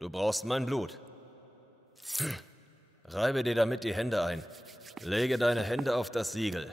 Du brauchst mein Blut. Hm. Reibe dir damit die Hände ein. Lege deine Hände auf das Siegel.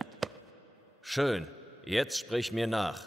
Schön. Jetzt sprich mir nach.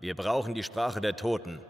Wir brauchen die Sprache der Toten.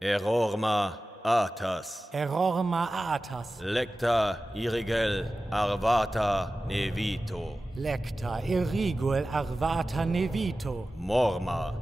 Erorma Atas. Erorma Atas. Lecta Irigel Arvata Nevito. Lecta Irigul Arvata Nevito. Morma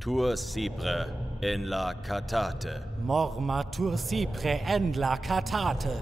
Tur Cipre en la Catate. Morma Tur Cipre en la Catate.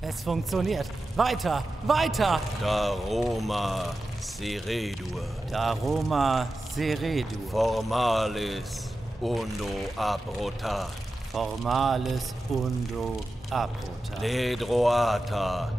Es funktioniert. Weiter, weiter! Da Roma Seredur. Da Roma Seredur. Formalis undo abrota. Formalis undo abrota. Ledroata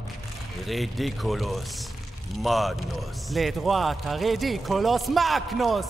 ridiculus magnus. Ledroata ridiculus magnus.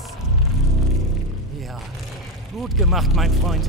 Gut gemacht, mein Freund.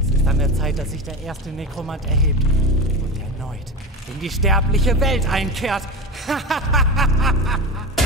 Es ist an der Zeit, dass sich der erste Nekromant erhebt und erneut in die sterbliche Welt einkehrt.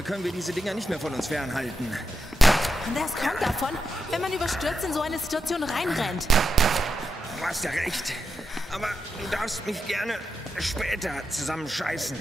Lange können wir diese Dinger nicht mehr von uns fernhalten. Das kommt davon, wenn man überstürzt in so eine Situation reinrennt. Du hast ja recht. Aber du darfst mich gerne später zusammenscheißen.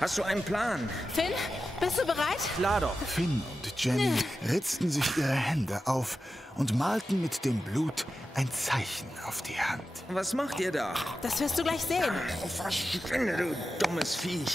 Hast du einen Plan? Finn, bist du bereit? Klar doch. Finn und Jenny ritzten sich ihre Hände auf und malten mit dem Blut ein Zeichen auf die Hand. Was macht ihr da? Das wirst du gleich sehen. Oh, verschwinde, du dummes Viech.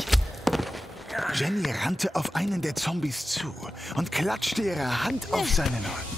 Jenny rannte auf einen der Zombies zu und klatschte ihre Hand auf seinen Rücken.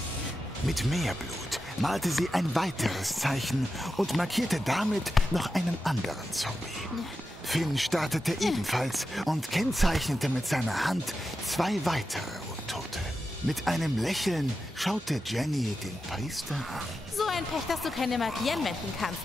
Mit mehr Blut malte sie ein weiteres Zeichen und markierte damit noch einen anderen Zombie. Finn startete ebenfalls und kennzeichnete mit seiner Hand zwei weitere Untote. Mit einem Lächeln schaute Jenny den Priester an. So ein Pech, dass du keine Magie anwenden kannst.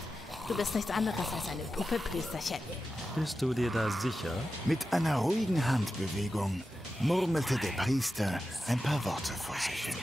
Du bist nichts anderes als eine Puppe, Priesterchen. Bist du dir da sicher? Mit einer ruhigen Handbewegung murmelte der Priester ein paar Worte vor sich hin.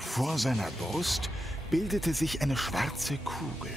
Vor seiner Brust bildete sich eine schwarze Kugel.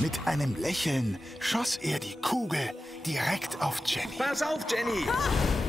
Mit einem Lächeln schoss er die Kugel direkt auf Jenny. Pass auf, Jenny!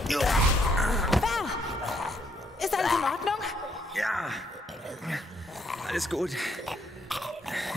Val! Ist alles in Ordnung? Ja, alles gut.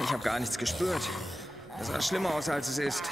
Ich habe gar nichts gespürt. Das sah schlimmer aus, als es ist.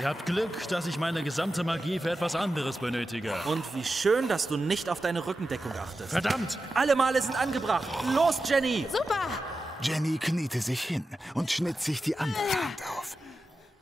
Ihr habt Glück, dass ich meine gesamte Magie für etwas anderes benötige. Und wie schön, dass du nicht auf deine Rückendeckung achtest. Verdammt! Alle Male sind angebracht. Los, Jenny! Super! Jenny kniete sich hin und schnitt sich die andere Hand auf.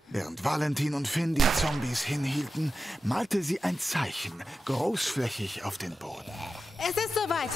Während Valentin und Finn die Zombies hinhielten, malte sie ein Zeichen großflächig auf den Boden. Es ist soweit.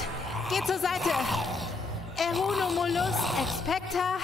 Geh zur Seite. Erunumulus expecta.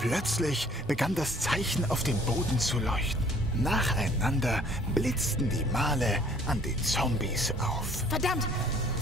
Plötzlich begann das Zeichen auf dem Boden zu leuchten. Nacheinander blitzten die Male an den Zombies auf. Verdammt!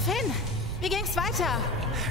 Finn, wie ging's weiter?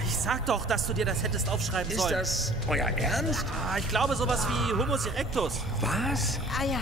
Ich sag doch, dass du dir das hättest aufschreiben Ist sollen. das euer Ernst? Ah, ich glaube sowas wie Humus erectus. Was? Ah ja.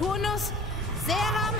Hunus, Seram,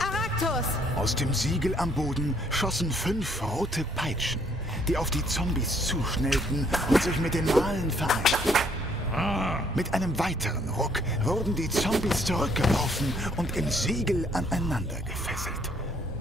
Aractus. Aus dem Siegel am Boden schossen fünf rote Peitschen, die auf die Zombies zuschnellten und sich mit den Malen vereinten. Mit einem weiteren Ruck wurden die Zombies zurückgeworfen und im Siegel aneinander gefesselt.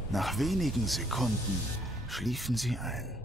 Nach wenigen Sekunden schliefen sie ein.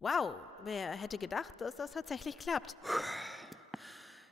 Wow, wer hätte gedacht, dass das tatsächlich klappt?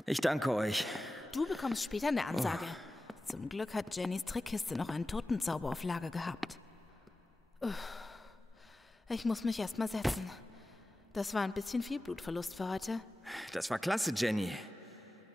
Ich danke euch. Du bekommst später eine Ansage. Zum Glück hat Jennys Trickkiste noch einen Totenzauber auf Lager gehabt. Uff. Ich muss mich erst mal setzen. Das war ein bisschen viel Blutverlust für heute. Das war klasse, Jenny.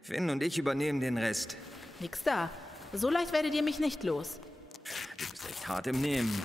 Finn und ich übernehmen den Rest. Nix da. So leicht werdet ihr mich nicht los. Du bist echt hart im Nehmen.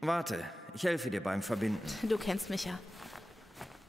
Warte, ich helfe dir beim Verbinden. Du kennst mich ja.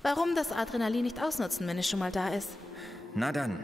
Warum das Adrenalin nicht ausnutzen, wenn es schon mal da ist? Na dann.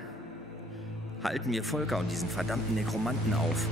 Halten wir Volker und diesen verdammten Nekromanten auf.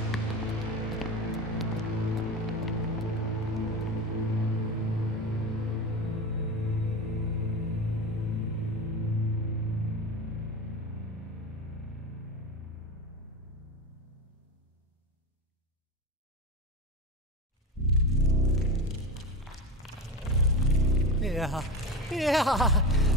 Ja,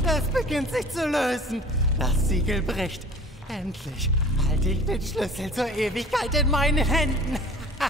es beginnt sich zu lösen. Das Siegel bricht. Endlich halte ich den Schlüssel zur Ewigkeit in meinen Händen.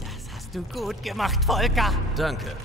Das hast du gut gemacht, Volker. Danke.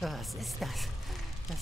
Was ist das? Das,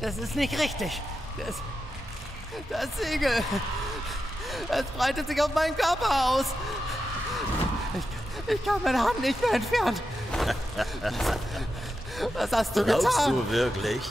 das ist nicht richtig. Das, das Siegel. Es breitet sich auf meinen Körper aus. Ich, ich kann meine Hand nicht mehr entfernen. Was, hast du Glaubst getan? du wirklich,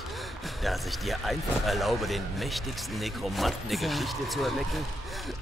dass ich dir einfach erlaube, den mächtigsten Nekromanten der Geschichte zu erwecken,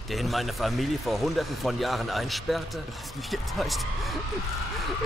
den meine Familie vor hunderten von Jahren einsperrte? Du hast mich getäuscht.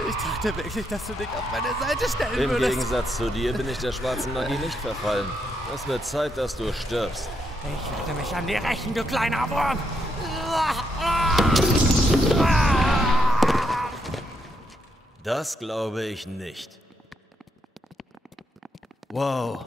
Ich dachte wirklich, dass du dich auf meine Seite stellen Im würdest. Gegensatz zu dir bin ich der schwarzen Magie nicht verfallen. Es wird Zeit, dass du stirbst. Ich werde mich an dir rächen, du kleiner Wurm. Das glaube ich nicht. Wow.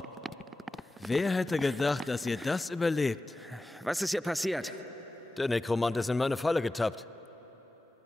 Wer hätte gedacht, dass ihr das überlebt? Was ist hier passiert? Der Nekromant ist in meine Falle getappt.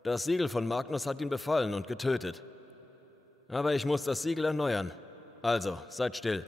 Das Siegel von Magnus hat ihn befallen und getötet. Aber ich muss das Siegel erneuern. Also, seid still.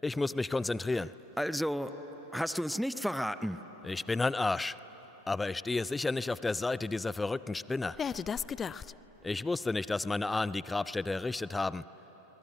Ich muss mich konzentrieren. Also, hast du uns nicht verraten? Ich bin ein Arsch. Aber ich stehe sicher nicht auf der Seite dieser verrückten Spinner. Wer hätte das gedacht? Ich wusste nicht, dass meine Ahnen die Grabstätte errichtet haben.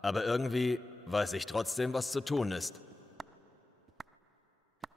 Aber irgendwie weiß ich trotzdem, was zu tun ist.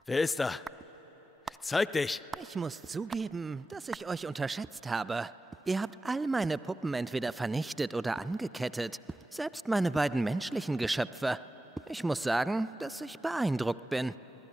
Wer ist da? Zeig dich! Ich muss zugeben, dass ich euch unterschätzt habe. Ihr habt all meine Puppen entweder vernichtet oder angekettet. Selbst meine beiden menschlichen Geschöpfe. Ich muss sagen, dass ich beeindruckt bin.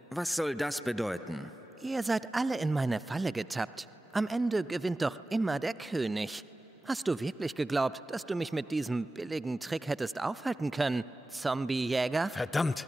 Was soll das bedeuten? Ihr seid alle in meine Falle getappt. Am Ende gewinnt doch immer der König. Hast du wirklich geglaubt, dass du mich mit diesem billigen Trick hättest aufhalten können, Zombie-Jäger? Verdammt!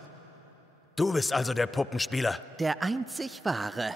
Du bist also der Puppenspieler. Der einzig wahre.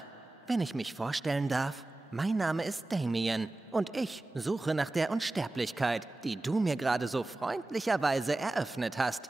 Wenn ich mich vorstellen darf, mein Name ist Damien und ich suche nach der Unsterblichkeit, die du mir gerade so freundlicherweise eröffnet hast.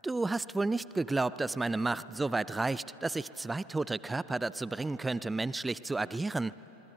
Du hast wohl nicht geglaubt, dass meine Macht so weit reicht, dass ich zwei tote Körper dazu bringen könnte, menschlich zu agieren,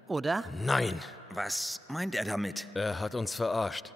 oder? Nein! Was meint er damit? Er hat uns verarscht.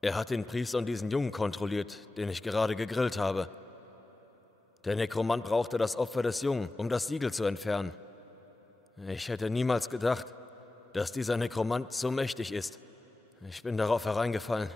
Er hat den Priester und diesen Jungen kontrolliert, den ich gerade gegrillt habe. Der Nekromant brauchte das Opfer des Jungen, um das Siegel zu entfernen. Ich hätte niemals gedacht, dass dieser Nekromant so mächtig ist. Ich bin darauf hereingefallen.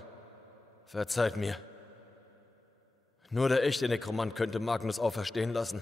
Verzeiht mir. Nur der echte Nekromant könnte Magnus auferstehen lassen.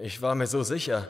Ich war mir so sicher,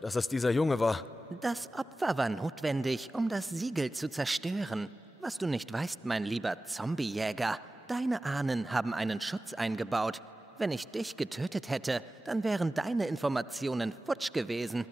dass es dieser Junge war. Das Opfer war notwendig, um das Siegel zu zerstören. Was du nicht weißt, mein lieber Zombiejäger, deine Ahnen haben einen Schutz eingebaut. Wenn ich dich getötet hätte, dann wären deine Informationen futsch gewesen.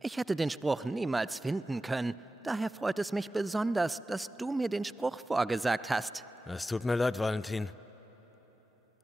Ich hätte den Spruch niemals finden können. Daher freut es mich besonders, dass du mir den Spruch vorgesagt hast. Es tut mir leid, Valentin.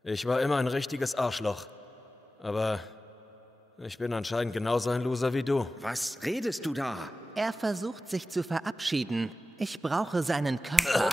Ich war immer ein richtiges Arschloch. Aber ich bin anscheinend genauso ein Loser wie du. Was redest du da? Er versucht sich zu verabschieden. Ich brauche seinen Körper.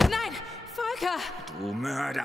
Nein, Volker! Du Mörder!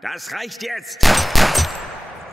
Das reicht jetzt!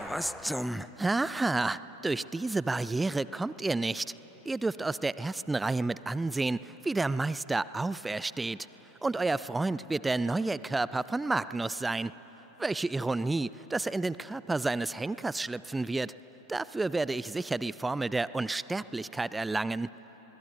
Was zum... Haha, durch diese Barriere kommt ihr nicht. Ihr dürft aus der ersten Reihe mit ansehen, wie der Meister aufersteht. Und euer Freund wird der neue Körper von Magnus sein. Welche Ironie, dass er in den Körper seines Henkers schlüpfen wird. Dafür werde ich sicher die Formel der Unsterblichkeit erlangen.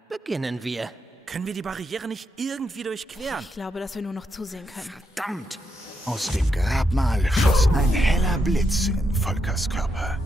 Beginnen wir. Können wir die Barriere nicht irgendwie durchqueren? Ich glaube, dass wir nur noch zusehen können. Verdammt! Aus dem Grabmal schoss ein heller Blitz in Volkers Körper.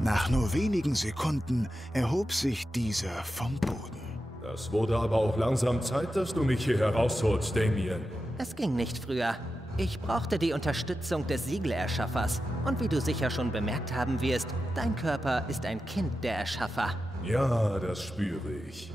Nach nur wenigen Sekunden erhob sich dieser vom Boden. Das wurde aber auch langsam Zeit, dass du mich hier herausholst, Damien. Es ging nicht früher. Ich brauchte die Unterstützung des Siegelerschaffers. Und wie du sicher schon bemerkt haben wirst, dein Körper ist ein Kind der Erschaffer. Ja, das spüre ich.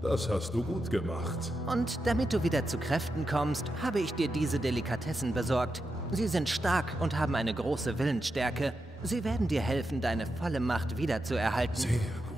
Das hast du gut gemacht. Und damit du wieder zu Kräften kommst, habe ich dir diese Delikatessen besorgt. Sie sind stark und haben eine große Willensstärke. Sie werden dir helfen, deine volle Macht wiederzuerhalten. Sehr gut.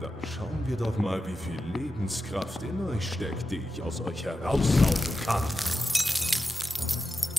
Dann schauen wir doch mal, wie viel Lebenskraft in euch steckt, die ich aus euch heraussaugen kann.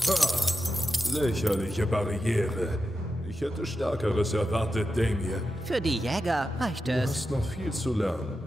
Ha, lächerliche Barriere. Ich hätte Stärkeres erwartet, Damien. Für die Jäger reicht Du es. hast noch viel zu lernen.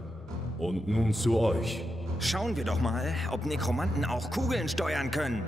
Und nun zu euch. Schauen wir doch mal, ob Nekromanten auch Kugeln steuern können.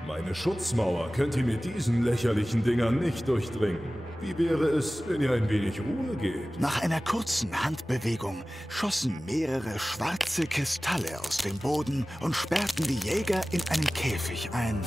Meine Schutzmauer könnt ihr mit diesen lächerlichen Dingern nicht durchdringen. Wie wäre es, wenn ihr ein wenig Ruhe gebt? Nach einer kurzen Handbewegung schossen mehrere schwarze Kristalle aus dem Boden und sperrten die Jäger in einen Käfig ein,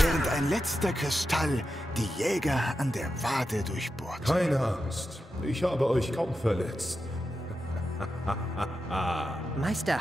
während ein letzter Kristall die Jäger an der Wade durchbohrte. Keine Angst, ich habe euch kaum verletzt. Meister,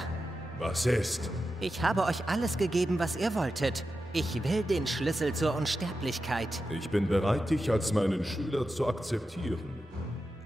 Was ist? ich habe euch alles gegeben, was ihr wolltet. Ich will den Schlüssel zur Unsterblichkeit. Ich bin bereit, dich als meinen Schüler zu akzeptieren.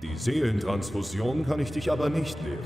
Die Seelentransfusion kann ich dich aber nicht lehren.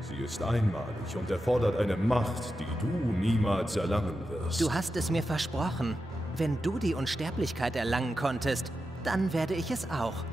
Sie ist einmalig und erfordert eine Macht, die du niemals erlangen wirst. Du hast es mir versprochen. Wenn du die Unsterblichkeit erlangen konntest, dann werde ich es auch.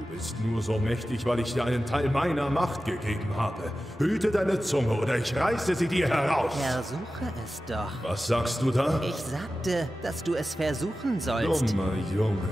Du bist nur so mächtig, weil ich dir einen Teil meiner Macht gegeben habe. Hüte deine Zunge oder ich reiße sie dir heraus. Versuche es doch. Was sagst du da? Ich sagte, dass du es versuchen sollst. Dummer Junge.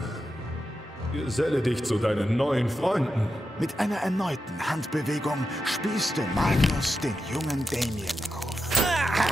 Geselle dich zu deinen neuen Freunden. Mit einer erneuten Handbewegung spießte Magnus den jungen Damien auf.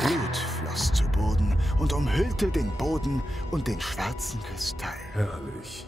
Blut floss zu Boden und umhüllte den Boden und den schwarzen Kristall. Herrlich.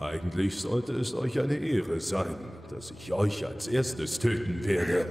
Eigentlich sollte es euch eine Ehre sein, dass ich euch als erstes töten werde.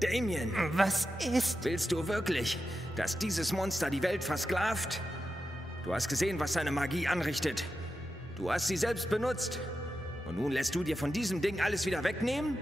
Damien! Was ist? Willst du wirklich, dass dieses Monster die Welt versklavt? Du hast gesehen, was seine Magie anrichtet. Du hast sie selbst benutzt. Und nun lässt du dir von diesem Ding alles wieder wegnehmen?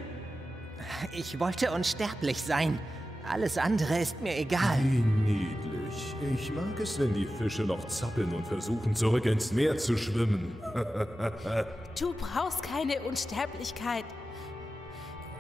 Ich wollte unsterblich sein. Alles andere ist mir egal. Wie niedlich. Ich mag es, wenn die Fische noch zappeln und versuchen, zurück ins Meer zu schwimmen. Du brauchst keine Unsterblichkeit.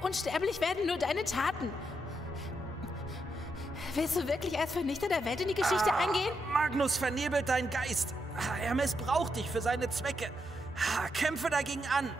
Unsterblich werden nur deine Taten. Willst du wirklich als Vernichter der Welt in die Geschichte eingehen? Magnus vernebelt deinen Geist. Er missbraucht dich für seine Zwecke. Kämpfe dagegen an.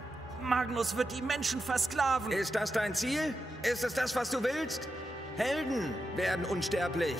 Magnus wird die Menschen versklaven. Ist das dein Ziel? Ist es das, was du willst? Helden werden unsterblich.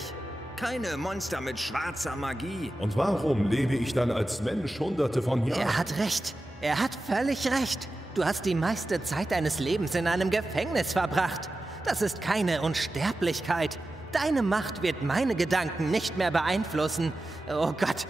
Keine Monster mit schwarzer Magie. Und warum lebe ich dann als Mensch hunderte von Jahren? Er hat recht. Er hat völlig recht. Du hast die meiste Zeit deines Lebens in einem Gefängnis verbracht. Das ist keine Unsterblichkeit. Deine Macht wird meine Gedanken nicht mehr beeinflussen. Oh Gott,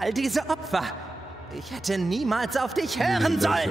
all diese Opfer. Ich hätte niemals auf dich hören sollen.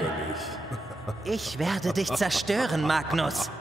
Ich werde dich zerstören, Magnus.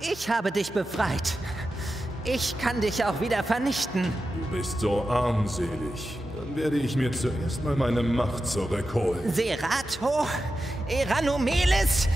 Ich habe dich befreit. Ich kann dich auch wieder vernichten. Du bist so armselig. Dann werde ich mir zuerst mal meine Macht zurückholen. Serato, Eranomelis,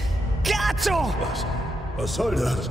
Gato! Was? Was soll das?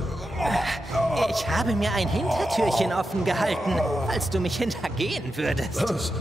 Ich habe mir ein Hintertürchen offen gehalten, falls du mich hintergehen würdest. Was?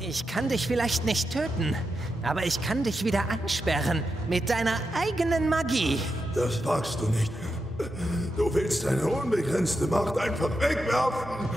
Ich kann dich vielleicht nicht töten, aber ich kann dich wieder einsperren mit deiner eigenen Magie. Das wagst du nicht. Du willst deine unbegrenzte Macht einfach wegwerfen.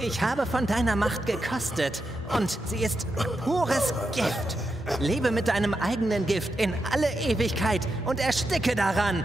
Ich habe von deiner Macht gekostet und sie ist pures Gift. Lebe mit deinem eigenen Gift in alle Ewigkeit und ersticke daran.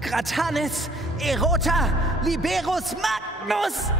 Gratanis, Erota, Liberus Magnus!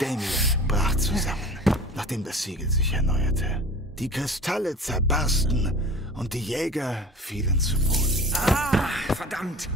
Damien brach zusammen, nachdem das Siegel sich erneuerte. Die Kristalle zerbarsten und die Jäger fielen zu Boden. Ah, verdammt!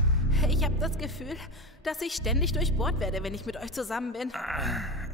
Ich habe das Gefühl, dass ich ständig durchbohrt werde, wenn ich mit euch zusammen bin.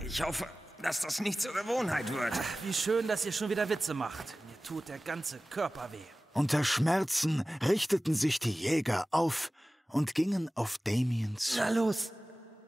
Ich hoffe, dass das nicht zur Gewohnheit wird. Wie schön, dass ihr schon wieder Witze macht. Mir tut der ganze Körper weh. Unter Schmerzen richteten sich die Jäger auf und gingen auf Damien zu. Na los,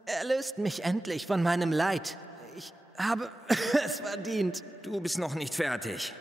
erlöst mich endlich von meinem Leid. Ich habe es verdient. Du bist noch nicht fertig.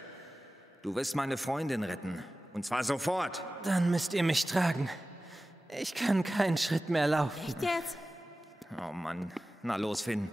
Du wirst meine Freundin retten. Und zwar sofort. Dann müsst ihr mich tragen. Ich kann keinen Schritt mehr laufen. Echt jetzt? Oh Mann. Na los, Finn.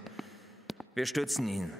Wir stützen ihn.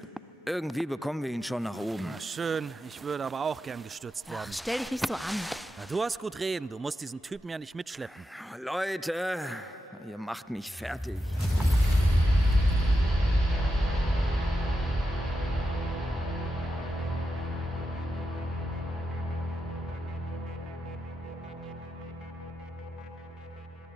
Irgendwie bekommen wir ihn schon nach oben. Na schön, ich würde aber auch gern gestützt werden. Stell dich nicht so an. Na, du hast gut reden, du musst diesen Typen ja nicht mitschleppen. Leute, ihr macht mich fertig.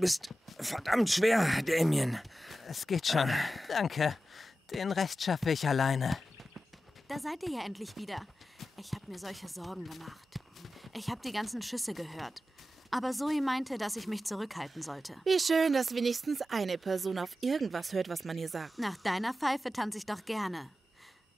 Bist verdammt schwer, Damien. Es geht schon. Danke. Den Rest schaffe ich alleine. Da seid ihr ja endlich wieder. Ich habe mir solche Sorgen gemacht. Ich habe die ganzen Schüsse gehört. Aber Zoe meinte, dass ich mich zurückhalten sollte. Wie schön, dass wenigstens eine Person auf irgendwas hört, was man ihr sagt. Nach deiner Pfeife tanze ich doch gerne.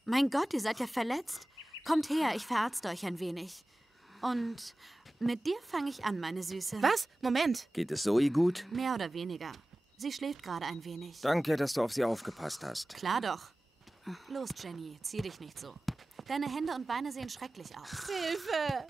Mein Gott, ihr seid ja verletzt. Kommt her, ich verarzte euch ein wenig. Und mit dir fange ich an, meine Süße. Was? Moment. Geht es Zoe gut? Mehr oder weniger. Sie schläft gerade ein wenig. Danke, dass du auf sie aufgepasst hast. Klar doch. Los, Jenny, zieh dich nicht so. Deine Hände und Beine sehen schrecklich aus. Hilfe!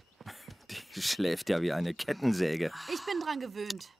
Die schläft ja wie eine Kettensäge. Ich bin dran gewöhnt.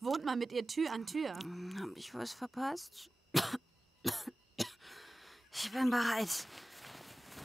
Wohnt mal mit ihr Tür an Tür. Hab ich was verpasst? Ich bin bereit.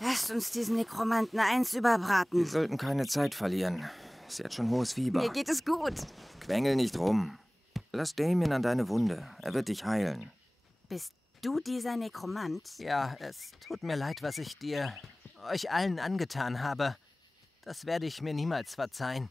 Lasst uns diesen Nekromanten eins Wir überbraten. sollten keine Zeit verlieren. Sie hat schon hohes Fieber. Mir geht es gut. Quengel nicht rum. Lass Damien an deine Wunde. Er wird dich heilen. Bist du dieser Nekromant? Ja, es tut mir leid, was ich dir, euch allen angetan habe. Das werde ich mir niemals verzeihen.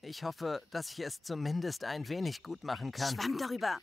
Ich hoffe, dass ich es zumindest ein wenig gut machen kann. Schwamm darüber.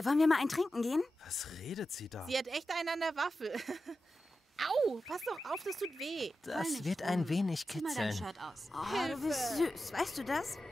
Wollen wir mal ein Trinken gehen? Was redet sie da? Sie hat echt einen an der Waffel. Au, pass doch auf, das tut weh. Das wird ein wenig Zieh mal dein kitzeln. Shirt aus. Oh, du bist süß. Weißt du das?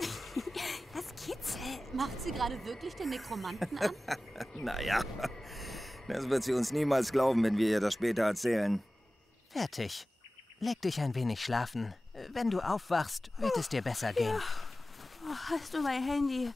Das kitzelt. Macht sie gerade wirklich den Nekromanten an? Naja, das wird sie uns niemals glauben, wenn wir ihr das später erzählen. Fertig. Leg dich ein wenig schlafen. Wenn du aufwachst, wird es dir besser gehen. Oh, hast du mein Handy?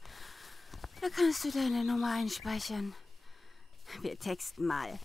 Da kannst du deine Nummer einspeichern. Wir texten mal.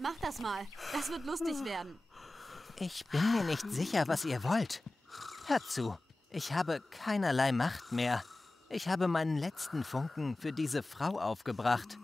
Mach das mal. Das wird lustig werden. Ich bin mir nicht sicher, was ihr wollt. Hört zu, ich habe keinerlei Macht mehr. Ich habe meinen letzten Funken für diese Frau aufgebracht.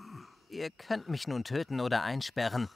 Ihr könnt mich nun töten oder einsperren.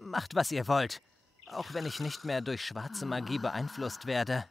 Macht, was ihr wollt. Auch wenn ich nicht mehr durch schwarze Magie beeinflusst werde.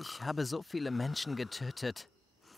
Ich habe so viele Menschen getötet.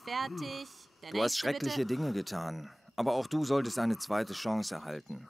Fertig. Der Du hast schreckliche bitte. Dinge getan. Aber auch du solltest eine zweite Chance erhalten.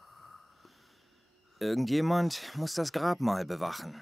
Irgendjemand muss das Grabmal bewachen.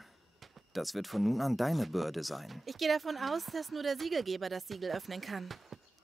Das wird von nun an deine Bürde sein. Ich gehe davon aus, dass nur der Siegelgeber das Siegel öffnen kann.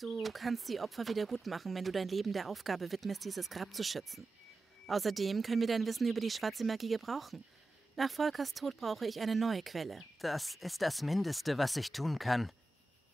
Du kannst die Opfer wieder gut machen, wenn du dein Leben der Aufgabe widmest, dieses Grab zu schützen. Außerdem können wir dein Wissen über die schwarze Magie gebrauchen. Nach Volkers Tod brauche ich eine neue Quelle. Das ist das Mindeste, was ich tun kann.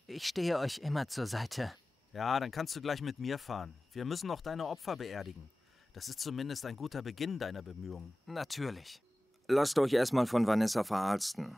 Ich stehe euch immer zur Seite. Ja, dann kannst du gleich mit mir fahren. Wir müssen noch deine Opfer beerdigen. Das ist zumindest ein guter Beginn deiner Bemühungen. Natürlich. Lasst euch erstmal von Vanessa verarzten.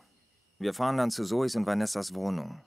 Wir fahren dann zu Zoes und Vanessas Wohnung.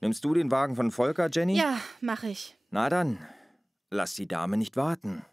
Nimmst du den Wagen von Volker, Jenny? Ja, mache ich. Na dann, lass die Dame nicht warten.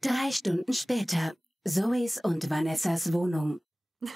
Drei Stunden später. Zoes und Vanessas Wohnung.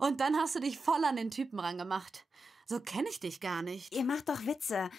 Und dann hast du dich voll an den Typen rangemacht. So kenne ich dich gar nicht. Ihr macht doch Witze.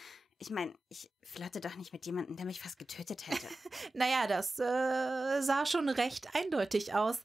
Ich meine, ich flirte doch nicht mit jemandem, der mich fast getötet hätte. Naja, das äh, sah schon recht eindeutig aus.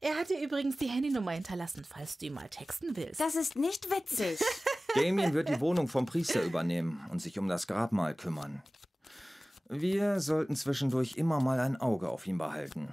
Er hatte übrigens die Handynummer hinterlassen, falls du ihm mal texten willst. Das ist nicht witzig. Damien wird die Wohnung vom Priester übernehmen und sich um das Grabmal kümmern. Wir sollten zwischendurch immer mal ein Auge auf ihn behalten.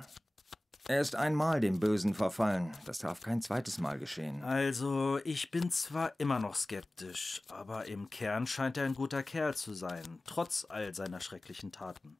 Er ist einmal dem Bösen verfallen. Das darf kein zweites Mal geschehen. Also, ich bin zwar immer noch skeptisch, aber im Kern scheint er ein guter Kerl zu sein, trotz all seiner schrecklichen Taten.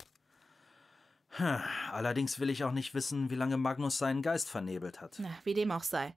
Hm, Allerdings will ich auch nicht wissen, wie lange Magnus seinen Geist vernebelt hat. Na, wie dem auch sei.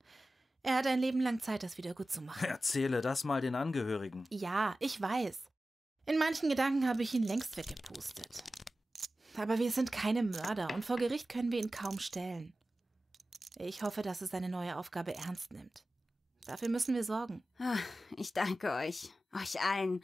Er hat ein Leben lang Zeit, das wieder gut zu machen. Erzähle das mal den Angehörigen. Ja, ich weiß. In manchen Gedanken habe ich ihn längst weggepustet. Aber wir sind keine Mörder und vor Gericht können wir ihn kaum stellen. Ich hoffe, dass er seine neue Aufgabe ernst nimmt. Dafür müssen wir sorgen. Ah, Ich danke euch. Euch allen.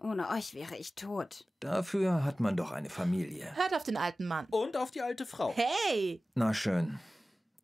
Ohne euch wäre ich tot. Dafür hat man doch eine Familie. Hört auf den alten Mann. Und auf die alte Frau. Hey! Na schön.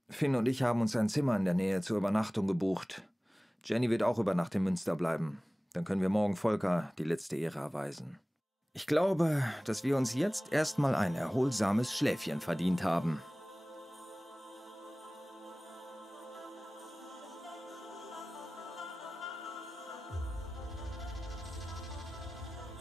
Finn und ich haben uns ein Zimmer in der Nähe zur Übernachtung gebucht. Jenny wird auch über Nacht in Münster bleiben. Dann können wir morgen Volker die letzte Ehre erweisen. Ich glaube, dass wir uns jetzt erstmal ein erholsames Schläfchen verdient haben.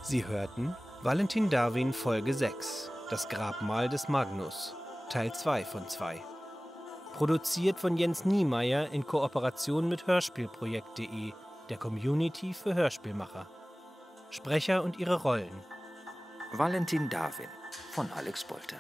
Sie hörten Valentin Darwin Folge 6, Das Grabmal des Magnus, Teil 2 von 2. Produziert von Jens Niemeyer in Kooperation mit Hörspielprojekt.de, der Community für Hörspielmacher. Sprecher und ihre Rollen. Valentin Darwin von Alex Bolte.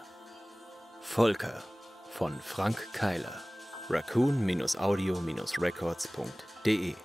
Volker von Frank Keiler. raccoon-audio-records.de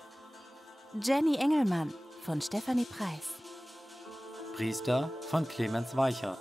Jenny Engelmann von Stefanie Preis. Priester von Clemens Weichert.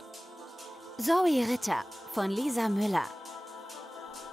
Zoe Ritter von Lisa Müller.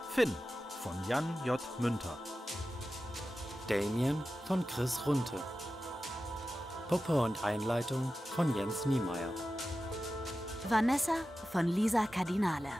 Finn von Jan J. Münter. Damien von Chris Runte. Puppe und Einleitung von Jens Niemeyer. Vanessa von Lisa Kardinale.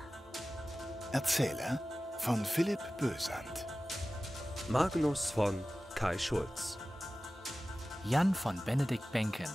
Erzähler von Philipp Bösand. Magnus von Kai Schulz. Jan von Benedikt Benken.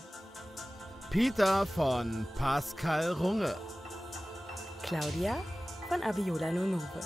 Peter von Pascal Runge. Claudia von Abiola Nonove.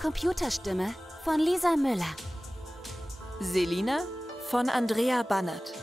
Computerstimme von Lisa Müller. Selina von Andrea Bannert.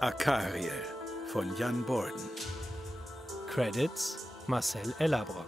Akariel von Jan Borden. Credits Marcel Ellerbrock.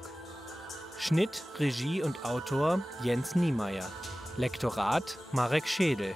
Schnitt, Regie und Autor Jens Niemeyer. Lektorat Marek Schädel.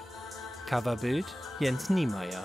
Coverbild Jens Niemeyer.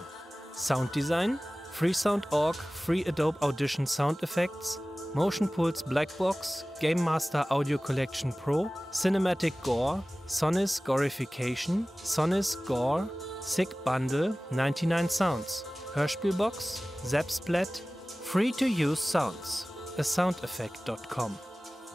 Sounddesign Freesound.org Free Adobe Audition Sound Effects Motion Pulse Blackbox Game Master Audio Collection Pro Cinematic Gore Sonis Gorification Sonis Gore Sick Bundle 99 Sounds Hörspielbox Zapsplat Free to Use Sounds a soundeffect.com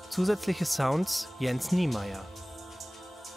Zusätzliche Sounds Jens Niemeyer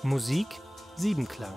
Musik Siebenklang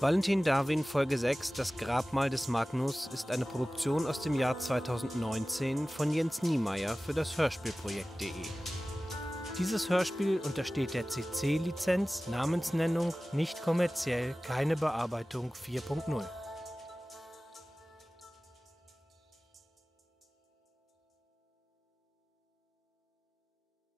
Valentin Darwin Folge 6 Das Grabmal des Magnus ist eine Produktion aus dem Jahr 2019 von Jens Niemeyer für das Hörspielprojekt.de. Dieses Hörspiel untersteht der CC-Lizenz, Namensnennung, nicht kommerziell, keine Bearbeitung 4.0.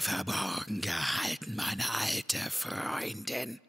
verborgen gehalten, meine alte Freundin.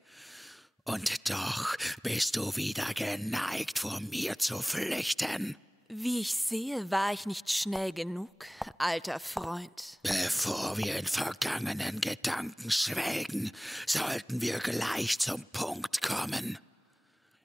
Und doch bist du wieder geneigt, vor mir zu flüchten. Wie ich sehe, war ich nicht schnell genug, alter Freund. Bevor wir in vergangenen Gedanken schwelgen, sollten wir gleich zum Punkt kommen.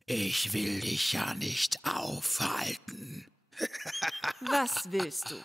Ich will dich ja nicht aufhalten. Was willst du?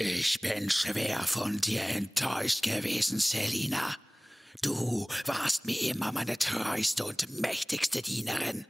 Ich bin schwer von dir enttäuscht gewesen, Selina. Du warst mir immer meine treueste und mächtigste Dienerin.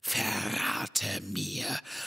Verrate mir,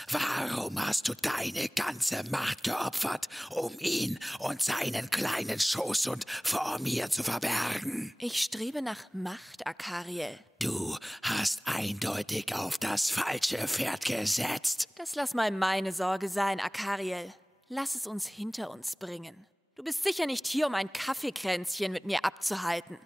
warum hast du deine ganze Macht geopfert, um ihn und seinen kleinen Schoßhund vor mir zu verbergen? Ich strebe nach Macht, Akariel. Du hast eindeutig auf das falsche Pferd gesetzt. Das lass mal meine Sorge sein, Akariel. Lass es uns hinter uns bringen. Du bist sicher nicht hier, um ein Kaffeekränzchen mit mir abzuhalten.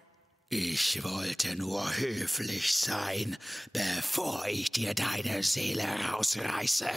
Ich wollte nur höflich sein, bevor ich dir deine Seele rausreiße.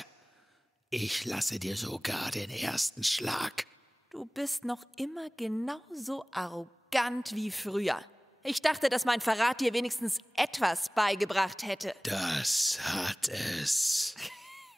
Ich lasse dir sogar den ersten Schlag. Du bist noch immer genauso arrogant wie früher. Ich dachte, dass mein Verrat dir wenigstens etwas beigebracht hätte. Das hat es.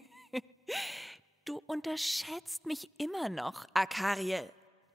Du unterschätzt mich immer noch, Akariel.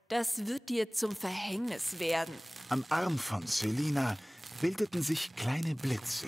Das wird dir zum Verhängnis werden. Am Arm von Selina bildeten sich kleine Blitze,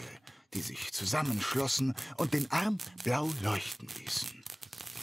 die sich zusammenschlossen und den Arm blau leuchten ließen.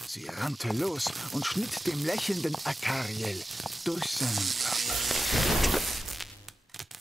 Sie rannte los und schnitt dem lächelnden Akariel durch seinen Körper.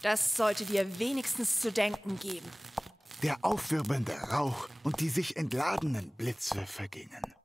Das sollte dir wenigstens zu denken geben. Der aufwirbelnde Rauch und die sich entladenen Blitze vergingen.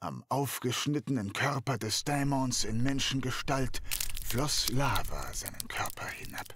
Am aufgeschnittenen Körper des Dämons in Menschengestalt floss Lava seinen Körper hinab.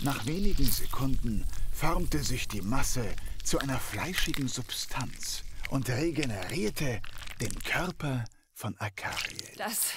Nach wenigen Sekunden formte sich die Masse zu einer fleischigen Substanz und regenerierte den Körper von Akariel. Das.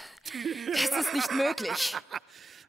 Das ist nicht möglich.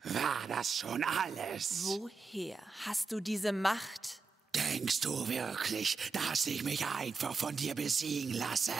War das schon alles? Woher hast du diese Macht? Denkst du wirklich, dass ich mich einfach von dir besiegen lasse?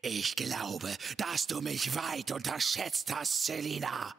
Ich glaube, dass du mich weit unterschätzt hast, Selina.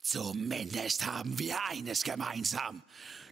Zumindest haben wir eines gemeinsam.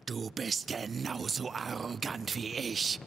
Du bist genauso arrogant wie ich.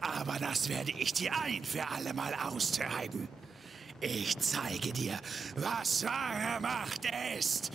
Aber das werde ich dir ein für alle Mal austreiben. Ich zeige dir, was wahre Macht ist.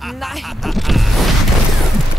Nein.